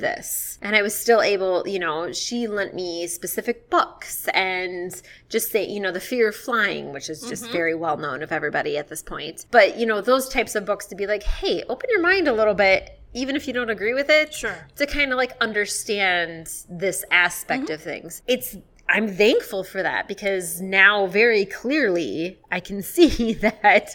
this, and I was still able, you know, she lent me specific books and just say, you know, The Fear of Flying, which is just very well known of everybody at this point. But, you know, those types of books to be like, hey, open your mind a little bit. Even if you don't agree with it, Sure. to kind of like understand this aspect mm-hmm. of things. It's I'm thankful for that because now very clearly I can see that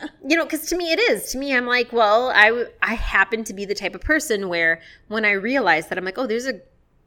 you know because to me it is to me i'm like well i w- i happen to be the type of person where when i realize that i'm like oh there's a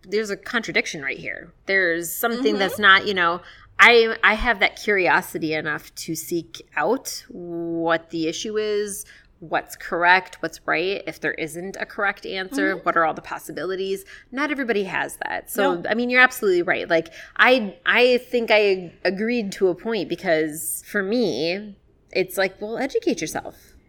there's a contradiction right here there's something that's mm-hmm. not you know i i have that curiosity enough to seek out what the issue is what's correct what's right if there isn't a correct answer mm-hmm. what are all the possibilities not everybody has that so No. i mean you're absolutely right like i i think i agreed to a point because for me it's like well educate yourself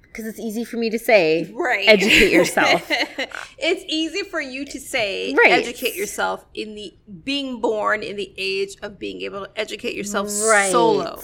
because it's easy for me to say Right. educate yourself it's easy for you to say Right. educate yourself in the being born in the age of being able to educate yourself right solo.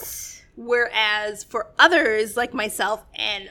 Whereas for others like myself and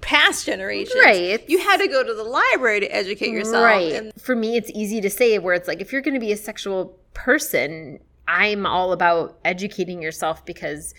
past generations, Right. you had to go to the library to educate yourself. Right. And For me, it's easy to say where it's like, if you're going to be a sexual person, I'm all about educating yourself because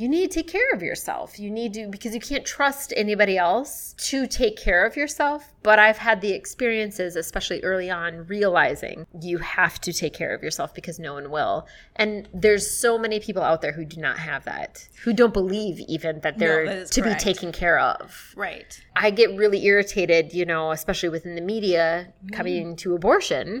you need to take care of yourself. You need to, because you can't trust anybody else to take care of yourself. But I've had the experiences, especially early on, realizing you have to take care of yourself because no one will. And there's so many people out there who do not have that, who don't believe even that they're that is to correct. be taken care of. right. I get really irritated, you know, especially within the media coming to abortion,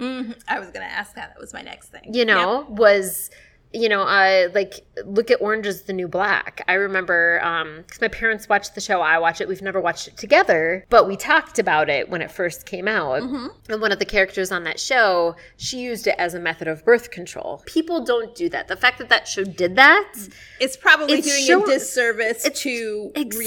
Mhm. I was going to ask that. That was my next thing. you know, was you know, uh, like look at Orange is the New Black. I remember because my parents watched the show, I watch it. We've never watched it together, but we talked about it when it first came out. And one of the characters on that show, she used it as a method of birth control. People don't do that. The fact that that show did that, It's probably It's doing show- a disservice to exactly.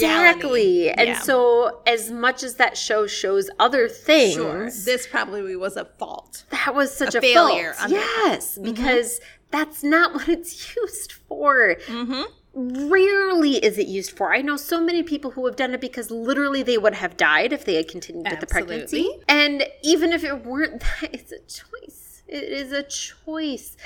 reality. And Yeah. so, as much as that show shows other things, Sure. This probably was a fault. that was such a, failure fault. Yes, because that's not what it's used for. Mm-hmm. Rarely is it used for. I know so many people who have done it because literally they would have died if they had continued with the pregnancy. Absolutely. And even if it weren't that, it's a choice. It is a choice.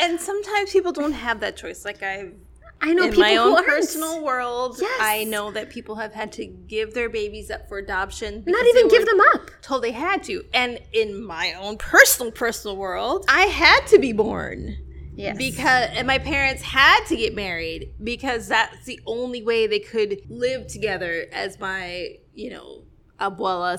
And sometimes people don't have that choice. Like I've I know in my own personal world, Yes. I know that people have had to give their babies up for adoption. Not even give them up. Told they had to. And in my own personal, personal world, I had to be born. Yes. Because and my parents had to get married because that's the only way they could live together as my, you know, abuela,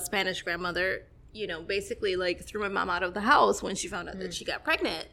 Spanish grandmother, you know, basically like threw my mom out of the house when she found out that mm. she got pregnant.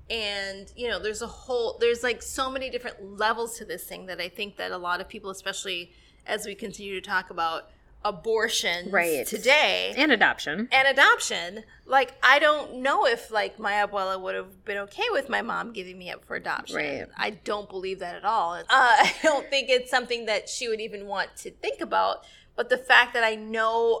And, you know, there's a whole there's like so many different levels to this thing that I think that a lot of people, especially as we continue to talk about abortion Right. today, and adoption. and adoption like i don't know if like my abuela would have been okay with my mom giving me up for adoption Right. i don't believe that at all uh, i don't think it's something that she would even want to think about but the fact that i know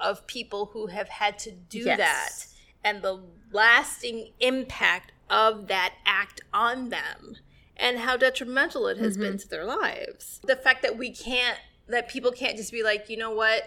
of people who have had to do Yes. that and the lasting impact of that act on them and how detrimental it has been to their lives the fact that we can't that people can't just be like you know what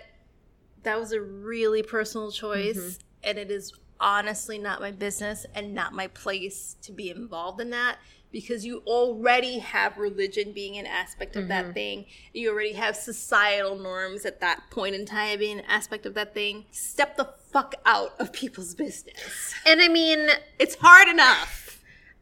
that was a really personal choice Mm-hmm. and it is honestly not my business and not my place to be involved in that because you already have religion being an aspect of Mm-hmm. that thing you already have societal norms at that point in time being an aspect of that thing step the fuck out of people's business And I mean, it's hard enough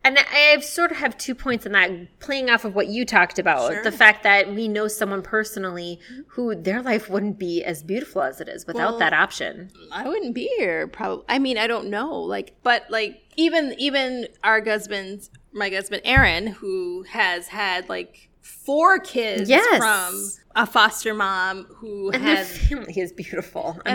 And I sort of have two points on that, playing off of what you talked about. Sure. The fact that we know someone personally who their life wouldn't be as beautiful as it is without Well, that option. I wouldn't be here. Probably. I mean, I don't know. Like, but like even even our husband's my husband Aaron, who has had like four kids Yes. from a foster mom who And has family is beautiful. I'm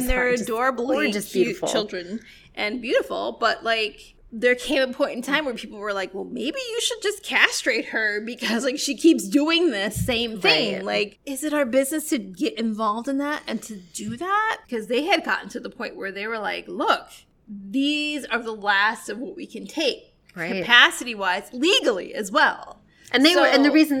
and they're sorry, just adorably cute beautiful. children and beautiful. But like, there came a point in time where people were like, "Well, maybe you should just castrate her because like she keeps doing this same thing. Right. Like, is it our business to get involved in that and to do that?" Because they had gotten to the point where they were like, "Look, these are the last of what we can take." Right. Capacity wise, legally as well. And they were, and the reason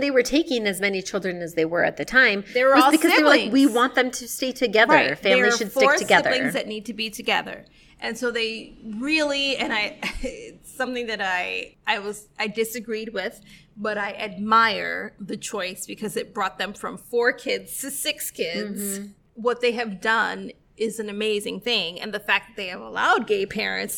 they were taking as many children as they were at the time They were was all because they were like, we want them to stay together. There Families should stick together. Siblings that need to be together, and so they really and I. It's something that I I was I disagreed with, but I admire the choice because it brought them from four kids to six kids. Mm-hmm. What they have done is an amazing thing, and the fact that they have allowed gay parents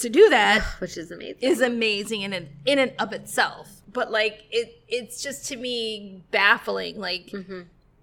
to do that which is amazing. is amazing in and in and of itself. But like it, it's just to me baffling, like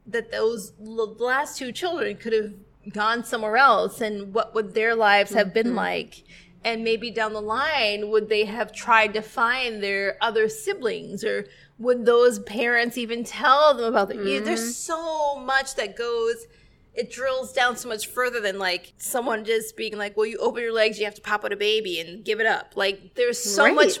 that those l- last two children could have gone somewhere else, and what would their lives have been like? And maybe down the line, would they have tried to find their other siblings, or would those parents even tell them about them? Yeah, There's so much that goes it drills down so much further than like someone just being like, well, you open your legs, you have to pop out a baby and give it up. Like, there's so Right. much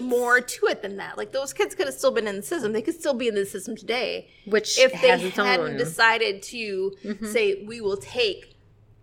more to it than that. Like, those kids could have still been in the system. They could still be in the system today which if they hadn't own. Mm-hmm. decided to say, we will take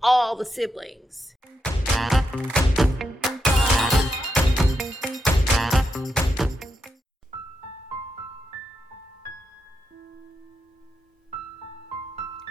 all the siblings.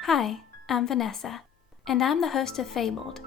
Hi, I'm Vanessa, and I'm the host of Fabled,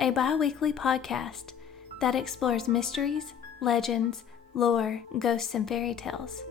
a bi weekly podcast that explores mysteries, legends, lore, ghosts, and fairy tales.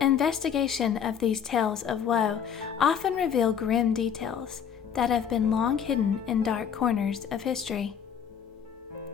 Investigation of these tales of woe often reveal grim details that have been long hidden in dark corners of history.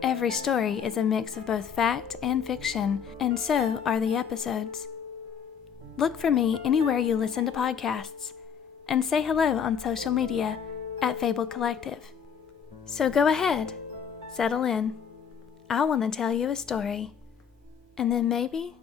Every story is a mix of both fact and fiction, and so are the episodes. Look for me anywhere you listen to podcasts and say hello on social media at Fable Collective. So go ahead, settle in. I want to tell you a story, and then maybe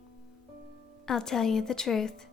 I'll tell you the truth.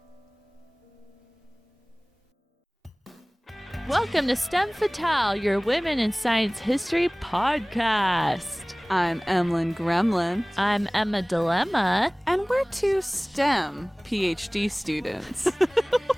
Welcome to STEM Fatale, your Women in Science History podcast. I'm Emlyn Gremlin, I'm Emma Dilemma. and we're two STEM PhD students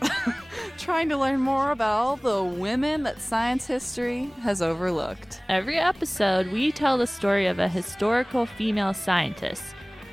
trying to learn more about all the women that science history has overlooked. Every episode, we tell the story of a historical female scientist.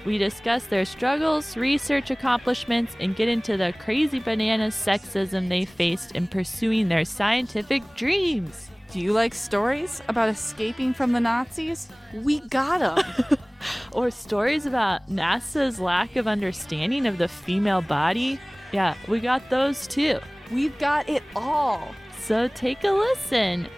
We discuss their struggles, research accomplishments, and get into the crazy bananas sexism they faced in pursuing their scientific dreams. Do you like stories about escaping from the Nazis? We got them. Or stories about NASA's lack of understanding of the female body. Yeah, we got those too. We've got it all. So take a listen.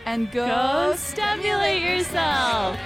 And go, Go stimulate yourself.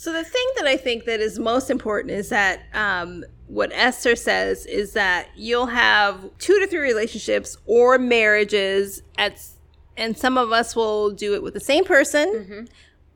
So the thing that I think that is most important is that um, what Esther says is that you'll have two to three relationships or marriages at, and some of us will do it with the same person,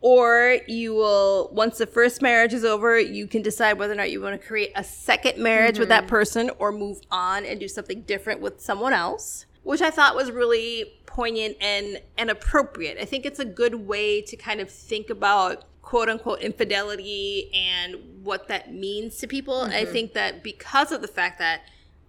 or you will once the first marriage is over, you can decide whether or not you want to create a second marriage with that person or move on and do something different with someone else which I thought was really poignant and and appropriate. I think it's a good way to kind of think about quote unquote infidelity and what that means to people. And I mm-hmm. think that because of the fact that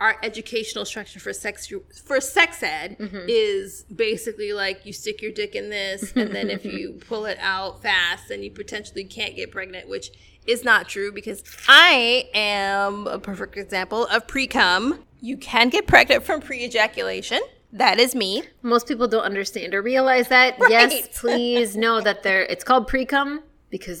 our educational structure for sex for sex ed mm-hmm. is basically like you stick your dick in this and then if you pull it out fast then you potentially can't get pregnant which is not true because I am a perfect example of pre-cum. You can get pregnant from pre-ejaculation. That is me. Most people don't understand or realize that. Right. Yes, please know that there. It's called pre-cum because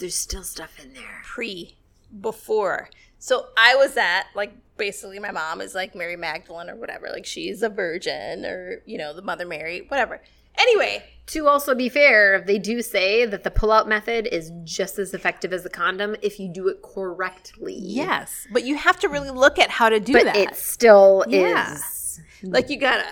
there's still stuff in there. Pre before. So I was at like basically my mom is like Mary Magdalene or whatever. Like she's a virgin or you know the Mother Mary, whatever. Anyway, To also be fair, they do say that the pull-out method is just as effective as the condom if you do it correctly. yes, but you have to really look at how to do but that. it still Yeah. is. Like you gotta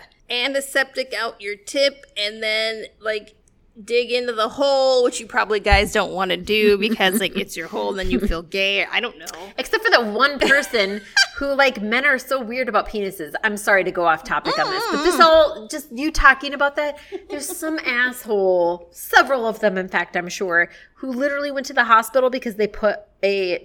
antiseptic out your tip and then like dig into the hole, which you probably guys don't want to do because like it's your hole and then you feel gay. I don't know. Except for that one person who, like, men are so weird about penises. I'm sorry to go off topic on this, but this all just you talking about that. There's some asshole, several of them, in fact, I'm sure, who literally went to the hospital because they put a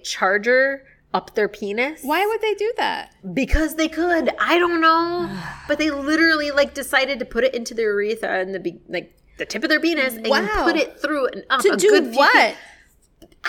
charger up their penis Why would they do that? because they could. I don't know, but they literally like decided to put it into their urethra and the be- like the tip of their penis and Wow. put it through and up uh, To a do good few what?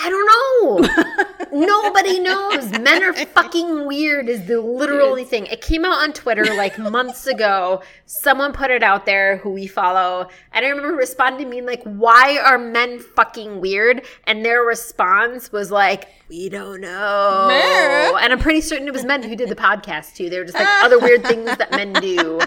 I don't know. Nobody knows. Men are fucking weird is the literal only thing. It came out on Twitter like months ago. Someone put it out there who we follow. And I remember responding being like, why are men fucking weird? And their response was like, we don't know. And I'm pretty certain it was men who did the podcast too. They were just like other weird things that men do.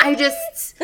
I just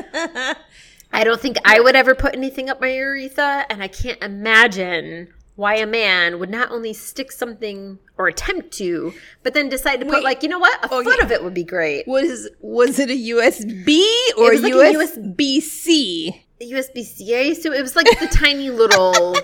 I don't think I would ever put anything up my urethra, and I can't imagine why a man would not only stick something or attempt to, but then decide to put Wait. like, you know what, a Oh, foot yeah. of it would be great. Was was it a USB or was like a USB C? USB C. So it was like the tiny little.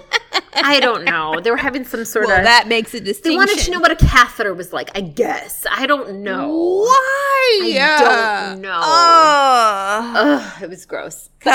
I don't know. They were having some sort Well, of. that makes a distinction. they wanted to know what a catheter was like. I guess I don't know. Why? I don't know. Oh. Ugh, it was gross.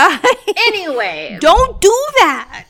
Anyway, don't do that.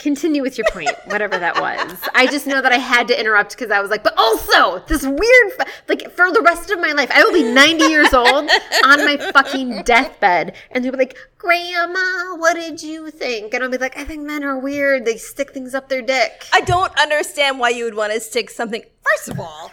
Continue with your point, whatever that was. I just know that I had to interrupt because I was like, but also this weird, like for the rest of my life, I will be 90 years old on my fucking deathbed. And they'll be like, Grandma, what did you think? And I'll be like, I think men are weird. They stick things up their dick. I don't understand why you would want to stick something. First of all,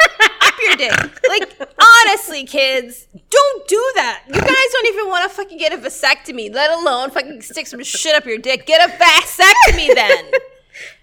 your dick. Like honestly, kids, don't do that. You guys don't even want to fucking get a vasectomy, let alone fucking stick some shit up your dick. Get a vasectomy then.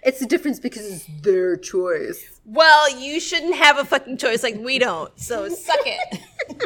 It's the difference because it's their choice. Well, you shouldn't have a fucking choice like we don't. So suck it.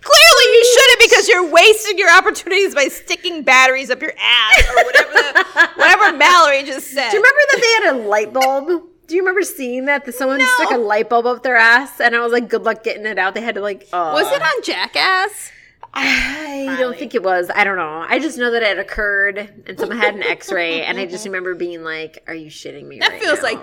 Clearly, you shouldn't because you're wasting your opportunities by sticking batteries up your ass or whatever the, whatever Mallory just said. Do you remember that they had a light bulb? Do you remember seeing that? That someone stuck a light bulb up their ass, and I was like, "Good luck getting it out." They had to like. Uh, Was it on Jackass? I don't think it was. I don't know. I just know that it occurred, and someone had an X-ray, and I just remember being like, "Are you shitting me?" That right feels now?" like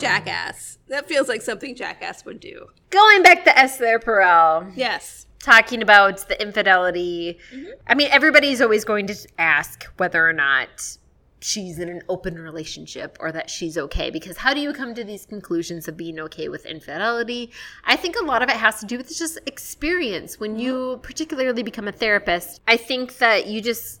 Jackass. That feels like something Jackass would do. Going back to Esther Perel, Yes. talking about the infidelity. I mean, everybody's always going to ask whether or not she's in an open relationship or that she's okay? Because how do you come to these conclusions of being okay with infidelity? I think a lot of it has to do with just experience. When you particularly become a therapist i think that you just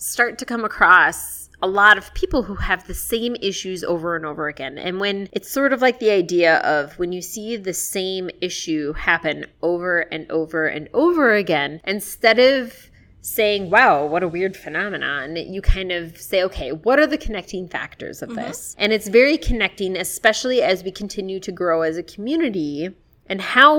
start to come across a lot of people who have the same issues over and over again. And when it's sort of like the idea of when you see the same issue happen over and over and over again, instead of saying, wow, what a weird phenomenon, you kind of say, okay, what are the connecting factors of mm-hmm. this? And it's very connecting, especially as we continue to grow as a community and how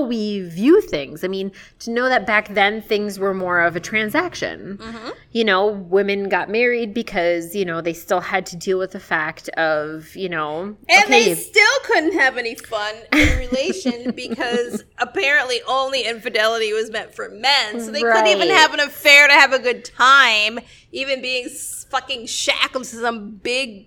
we view things. I mean, to know that back then things were more of a transaction. Mm-hmm. You know, women got married because, you know, they still had to deal with the fact of, you know, And okay, they still couldn't have any fun in relation because apparently only infidelity was meant for men. So they couldn't even have an affair to have a good time, even being fucking shackled to some big,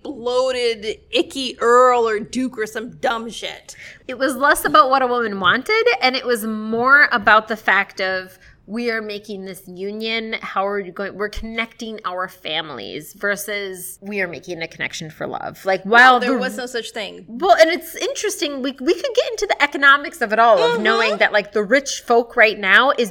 bloated, icky Earl or Duke or some dumb shit. it was less about what a woman wanted and it was more about the fact of we are making this union how are you going we're connecting our families versus we are making a connection for love like while there the- was no such thing. well and it's interesting we, we could get into the economics of it all Mm-hmm. of knowing that like the rich folk right now is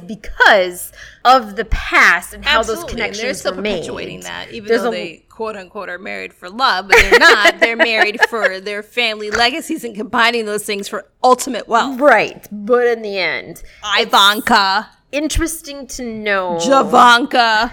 because of the past and how those Absolutely, and connections they're still were made perpetuating that, even There's though a- they quote unquote are married for love, but they're not. they're married for their family legacies and combining those things for ultimate wealth. right but in the end Ivanka, interesting to know Javanka.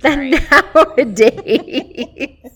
that nowadays.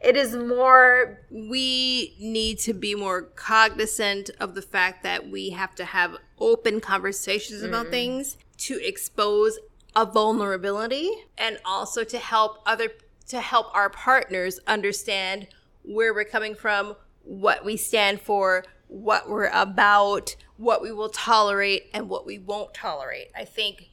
It is more We need to be more cognizant of the fact that we have to have open conversations about mm-hmm. things to expose a vulnerability and also to help other to help our partners understand where we're coming from, what we stand for, what we're about, what we will tolerate and what we won't tolerate. I think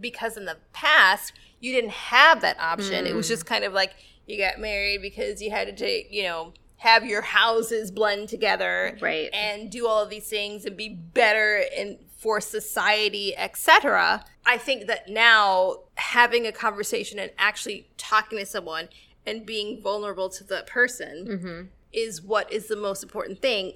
because in the past you didn't have that option. It was just mm. kind of like you got married because you had to take, you know, have your houses blend together Right. and do all of these things and be better in for society, etc. I think that now having a conversation and actually talking to someone and being vulnerable to the person mm-hmm. Is what is the most important thing.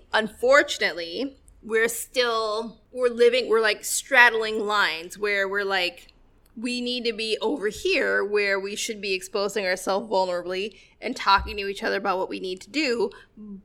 Unfortunately, we're still we're living we're like straddling lines where we're like we need to be over here where we should be exposing ourselves vulnerably and talking to each other about what we need to do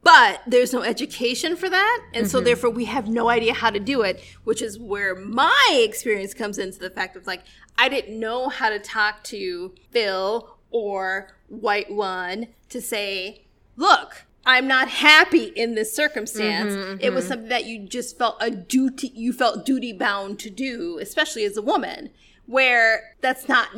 but there's no education for that and so mm-hmm. therefore we have no idea how to do it which is where my experience comes into the fact of like i didn't know how to talk to phil or white one to say look i'm not happy in this circumstance mm-hmm, it was mm-hmm. something that you just felt a duty you felt duty bound to do especially as a woman where that's not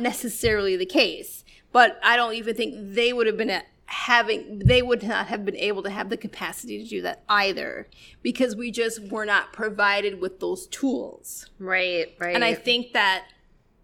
necessarily the case. But I don't even think they would have been having they would not have been able to have the capacity to do that either because we just were not provided with those tools. right right And I think that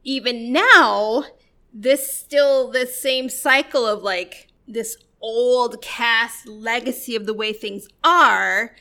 even now, this still this same cycle of like this old cast legacy of the way things are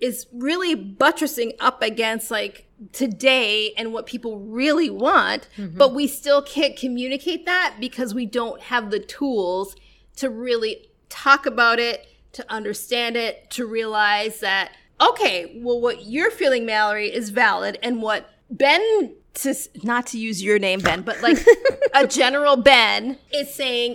is really buttressing up against like today and what people really want, mm-hmm. but we still can't communicate that because we don't have the tools to really talk about it, to understand it, to realize that okay, well what you're feeling Mallory is valid and what Ben to not to use your name Ben, but like a general Ben is saying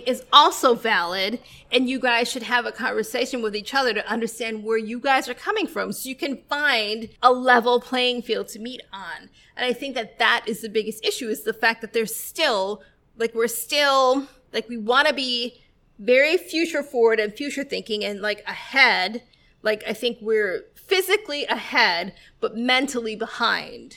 is also valid and you guys should have a conversation with each other to understand where you guys are coming from so you can find a level playing field to meet on. And I think that that is the biggest issue is the fact that there's still like we're still like we want to be very future forward and future thinking and like ahead. Like I think we're physically ahead but mentally behind.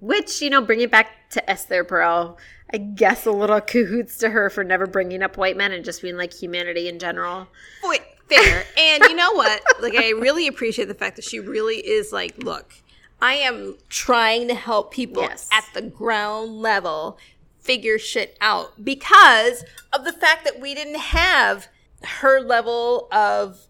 Which, you know, bring it back to Esther Perel, I guess a little cahoots to her for never bringing up white men and just being like humanity in general. Wait, fair. and you know what? Like, I really appreciate the fact that she really is like, look, I am trying to help people Yes. at the ground level figure shit out because of the fact that we didn't have her level of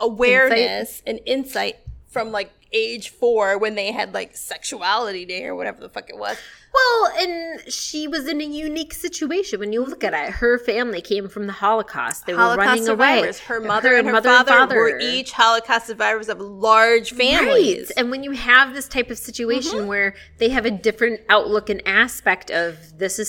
awareness and insight from like age four when they had like sexuality day or whatever the fuck it was. Well, and she was in a unique situation. When you look at it, her family came from the Holocaust. They were running away. Her mother and her, father, were each Holocaust survivors of large families. Right. And when you have this type of situation Mm-hmm. where they have a different outlook and aspect of this is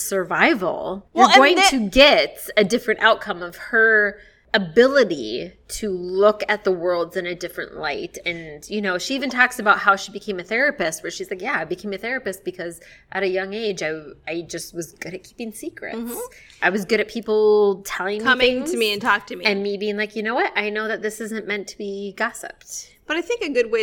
survival, Well, you're going that- to get a different outcome of her ability to look at the worlds in a different light and you know she even talks about how she became a therapist where she's like yeah i became a therapist because at a young age i, I just was good at keeping secrets i was good at people telling Mm-hmm. Coming me to me and talk to me. and me being like you know what i know that this isn't meant to be gossiped But I think a good way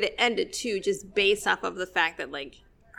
to end it too, just based off of the fact that like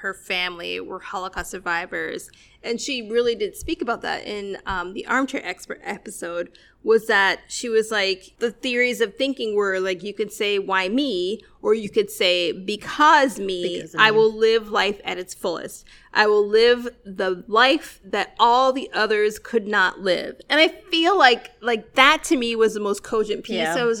her family were Holocaust survivors, and she really did speak about that in um, the Armchair Expert episode. Was that she was like the theories of thinking were like you could say why me, or you could say because me, Because I me. will live life at its fullest. I will live the life that all the others could not live, and I feel like like that to me was the most cogent piece. Yeah. I was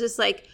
just like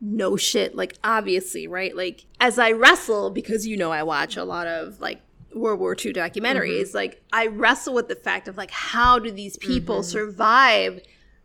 no shit like obviously right like as i wrestle because you know i watch a lot of like world war ii documentaries mm-hmm. like i wrestle with the fact of like how do these people mm-hmm. survive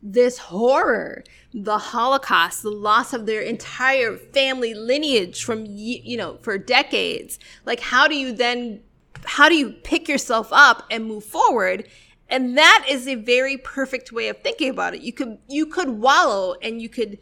this horror the holocaust the loss of their entire family lineage from you know for decades like how do you then how do you pick yourself up and move forward and that is a very perfect way of thinking about it you could you could wallow and you could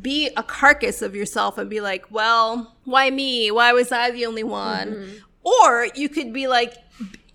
be a carcass of yourself and be like, well, why me? Why was I the only one? Mm-hmm. Or you could be like,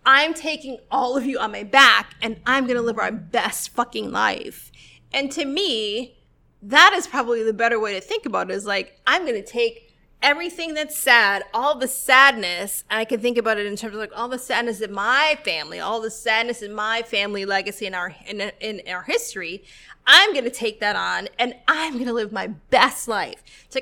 I'm taking all of you on my back and I'm going to live our best fucking life. And to me, that is probably the better way to think about it is like, I'm going to take everything that's sad, all the sadness, and I can think about it in terms of like all the sadness in my family, all the sadness in my family legacy in our in, in our history. I'm gonna take that on and I'm gonna live my best life to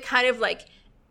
kind of like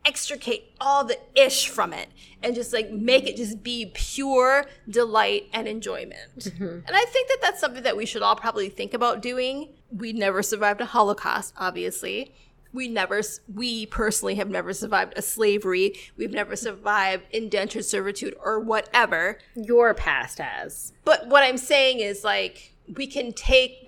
extricate all the ish from it and just like make it just be pure delight and enjoyment. Mm-hmm. And I think that that's something that we should all probably think about doing. We never survived a Holocaust, obviously. We never, we personally have never survived a slavery. We've never survived indentured servitude or whatever. your past has But what I'm saying is like we can take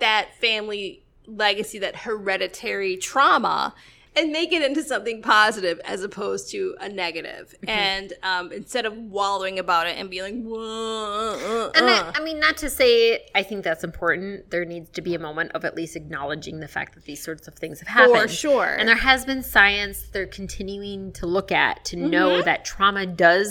that family legacy, that hereditary trauma, and make it into something positive as opposed to a negative. And um, instead of wallowing about it and being like, "Whoa, uh, And uh." I, I mean, not to say I think that's important. There needs to be a moment of at least acknowledging the fact that these sorts of things have happened. For sure. And there has been science they're continuing to look at to Mm-hmm. know that trauma does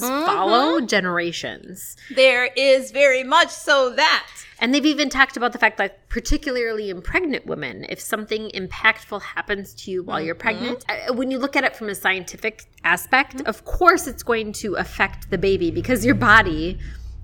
follow generations. there is very much so that. And they've even talked about the fact that, particularly in pregnant women, if something impactful happens to you while you're mm-hmm. pregnant, uh, uh, when you look at it from a scientific aspect, mm-hmm. of course it's going to affect the baby because your body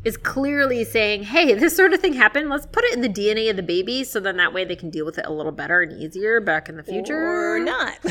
is clearly saying, hey, this sort of thing happened. Let's put it in the DNA of the baby so then that way they can deal with it a little better and easier back in the future. Or not.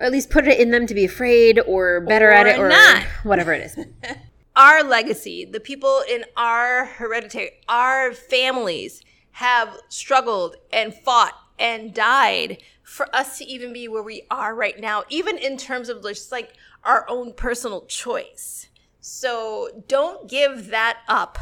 Or at least put it in them to be afraid or better at it Or or not. whatever it is. our legacy, the people in our hereditary, our families have struggled and fought and died for us to even be where we are right now, even in terms of just like our own personal choice. So don't give that up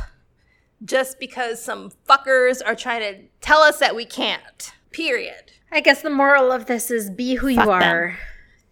just because some fuckers are trying to tell us that we can't. Period. I guess the moral of this is be who you Fuck them. are.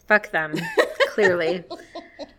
Fuck them, clearly.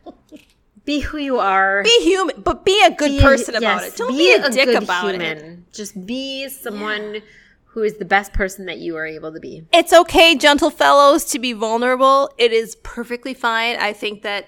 be who you are. Be human, but be a good Be- person about yes, it. Don't be, a, dick good about it. Just be someone who is the best person that you are able to be. it's okay, gentle fellows, to be vulnerable. It is perfectly fine. I think that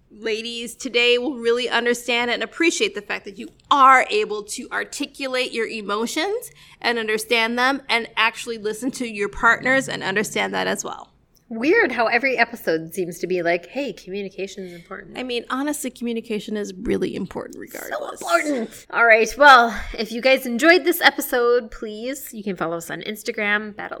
ladies today will really understand and appreciate the fact that you are able to articulate your emotions and understand them and actually listen to your partners and understand that as well. Weird how every episode seems to be like, hey, communication is important. I mean, honestly, communication is really important regardless. So important. All right. Well, if you guys enjoyed this episode, please, you can follow us on Instagram, Battle at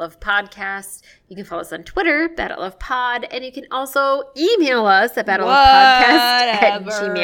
Love Podcast. You can follow us on Twitter, Battle at Love Pod. And you can also email us at battlelovepodcast at Whatever.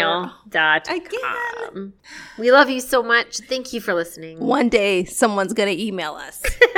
gmail.com. We love you so much. Thank you for listening. One day, someone's going to email us.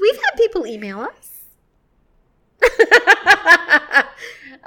We've had people email us.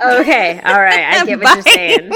okay. All right. I get what you're saying.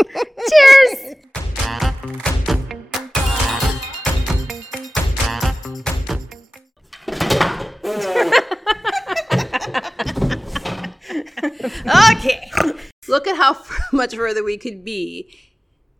Cheers. Okay. Look at how f- much further we could be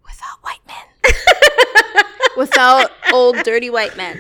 without white men. without old dirty white men.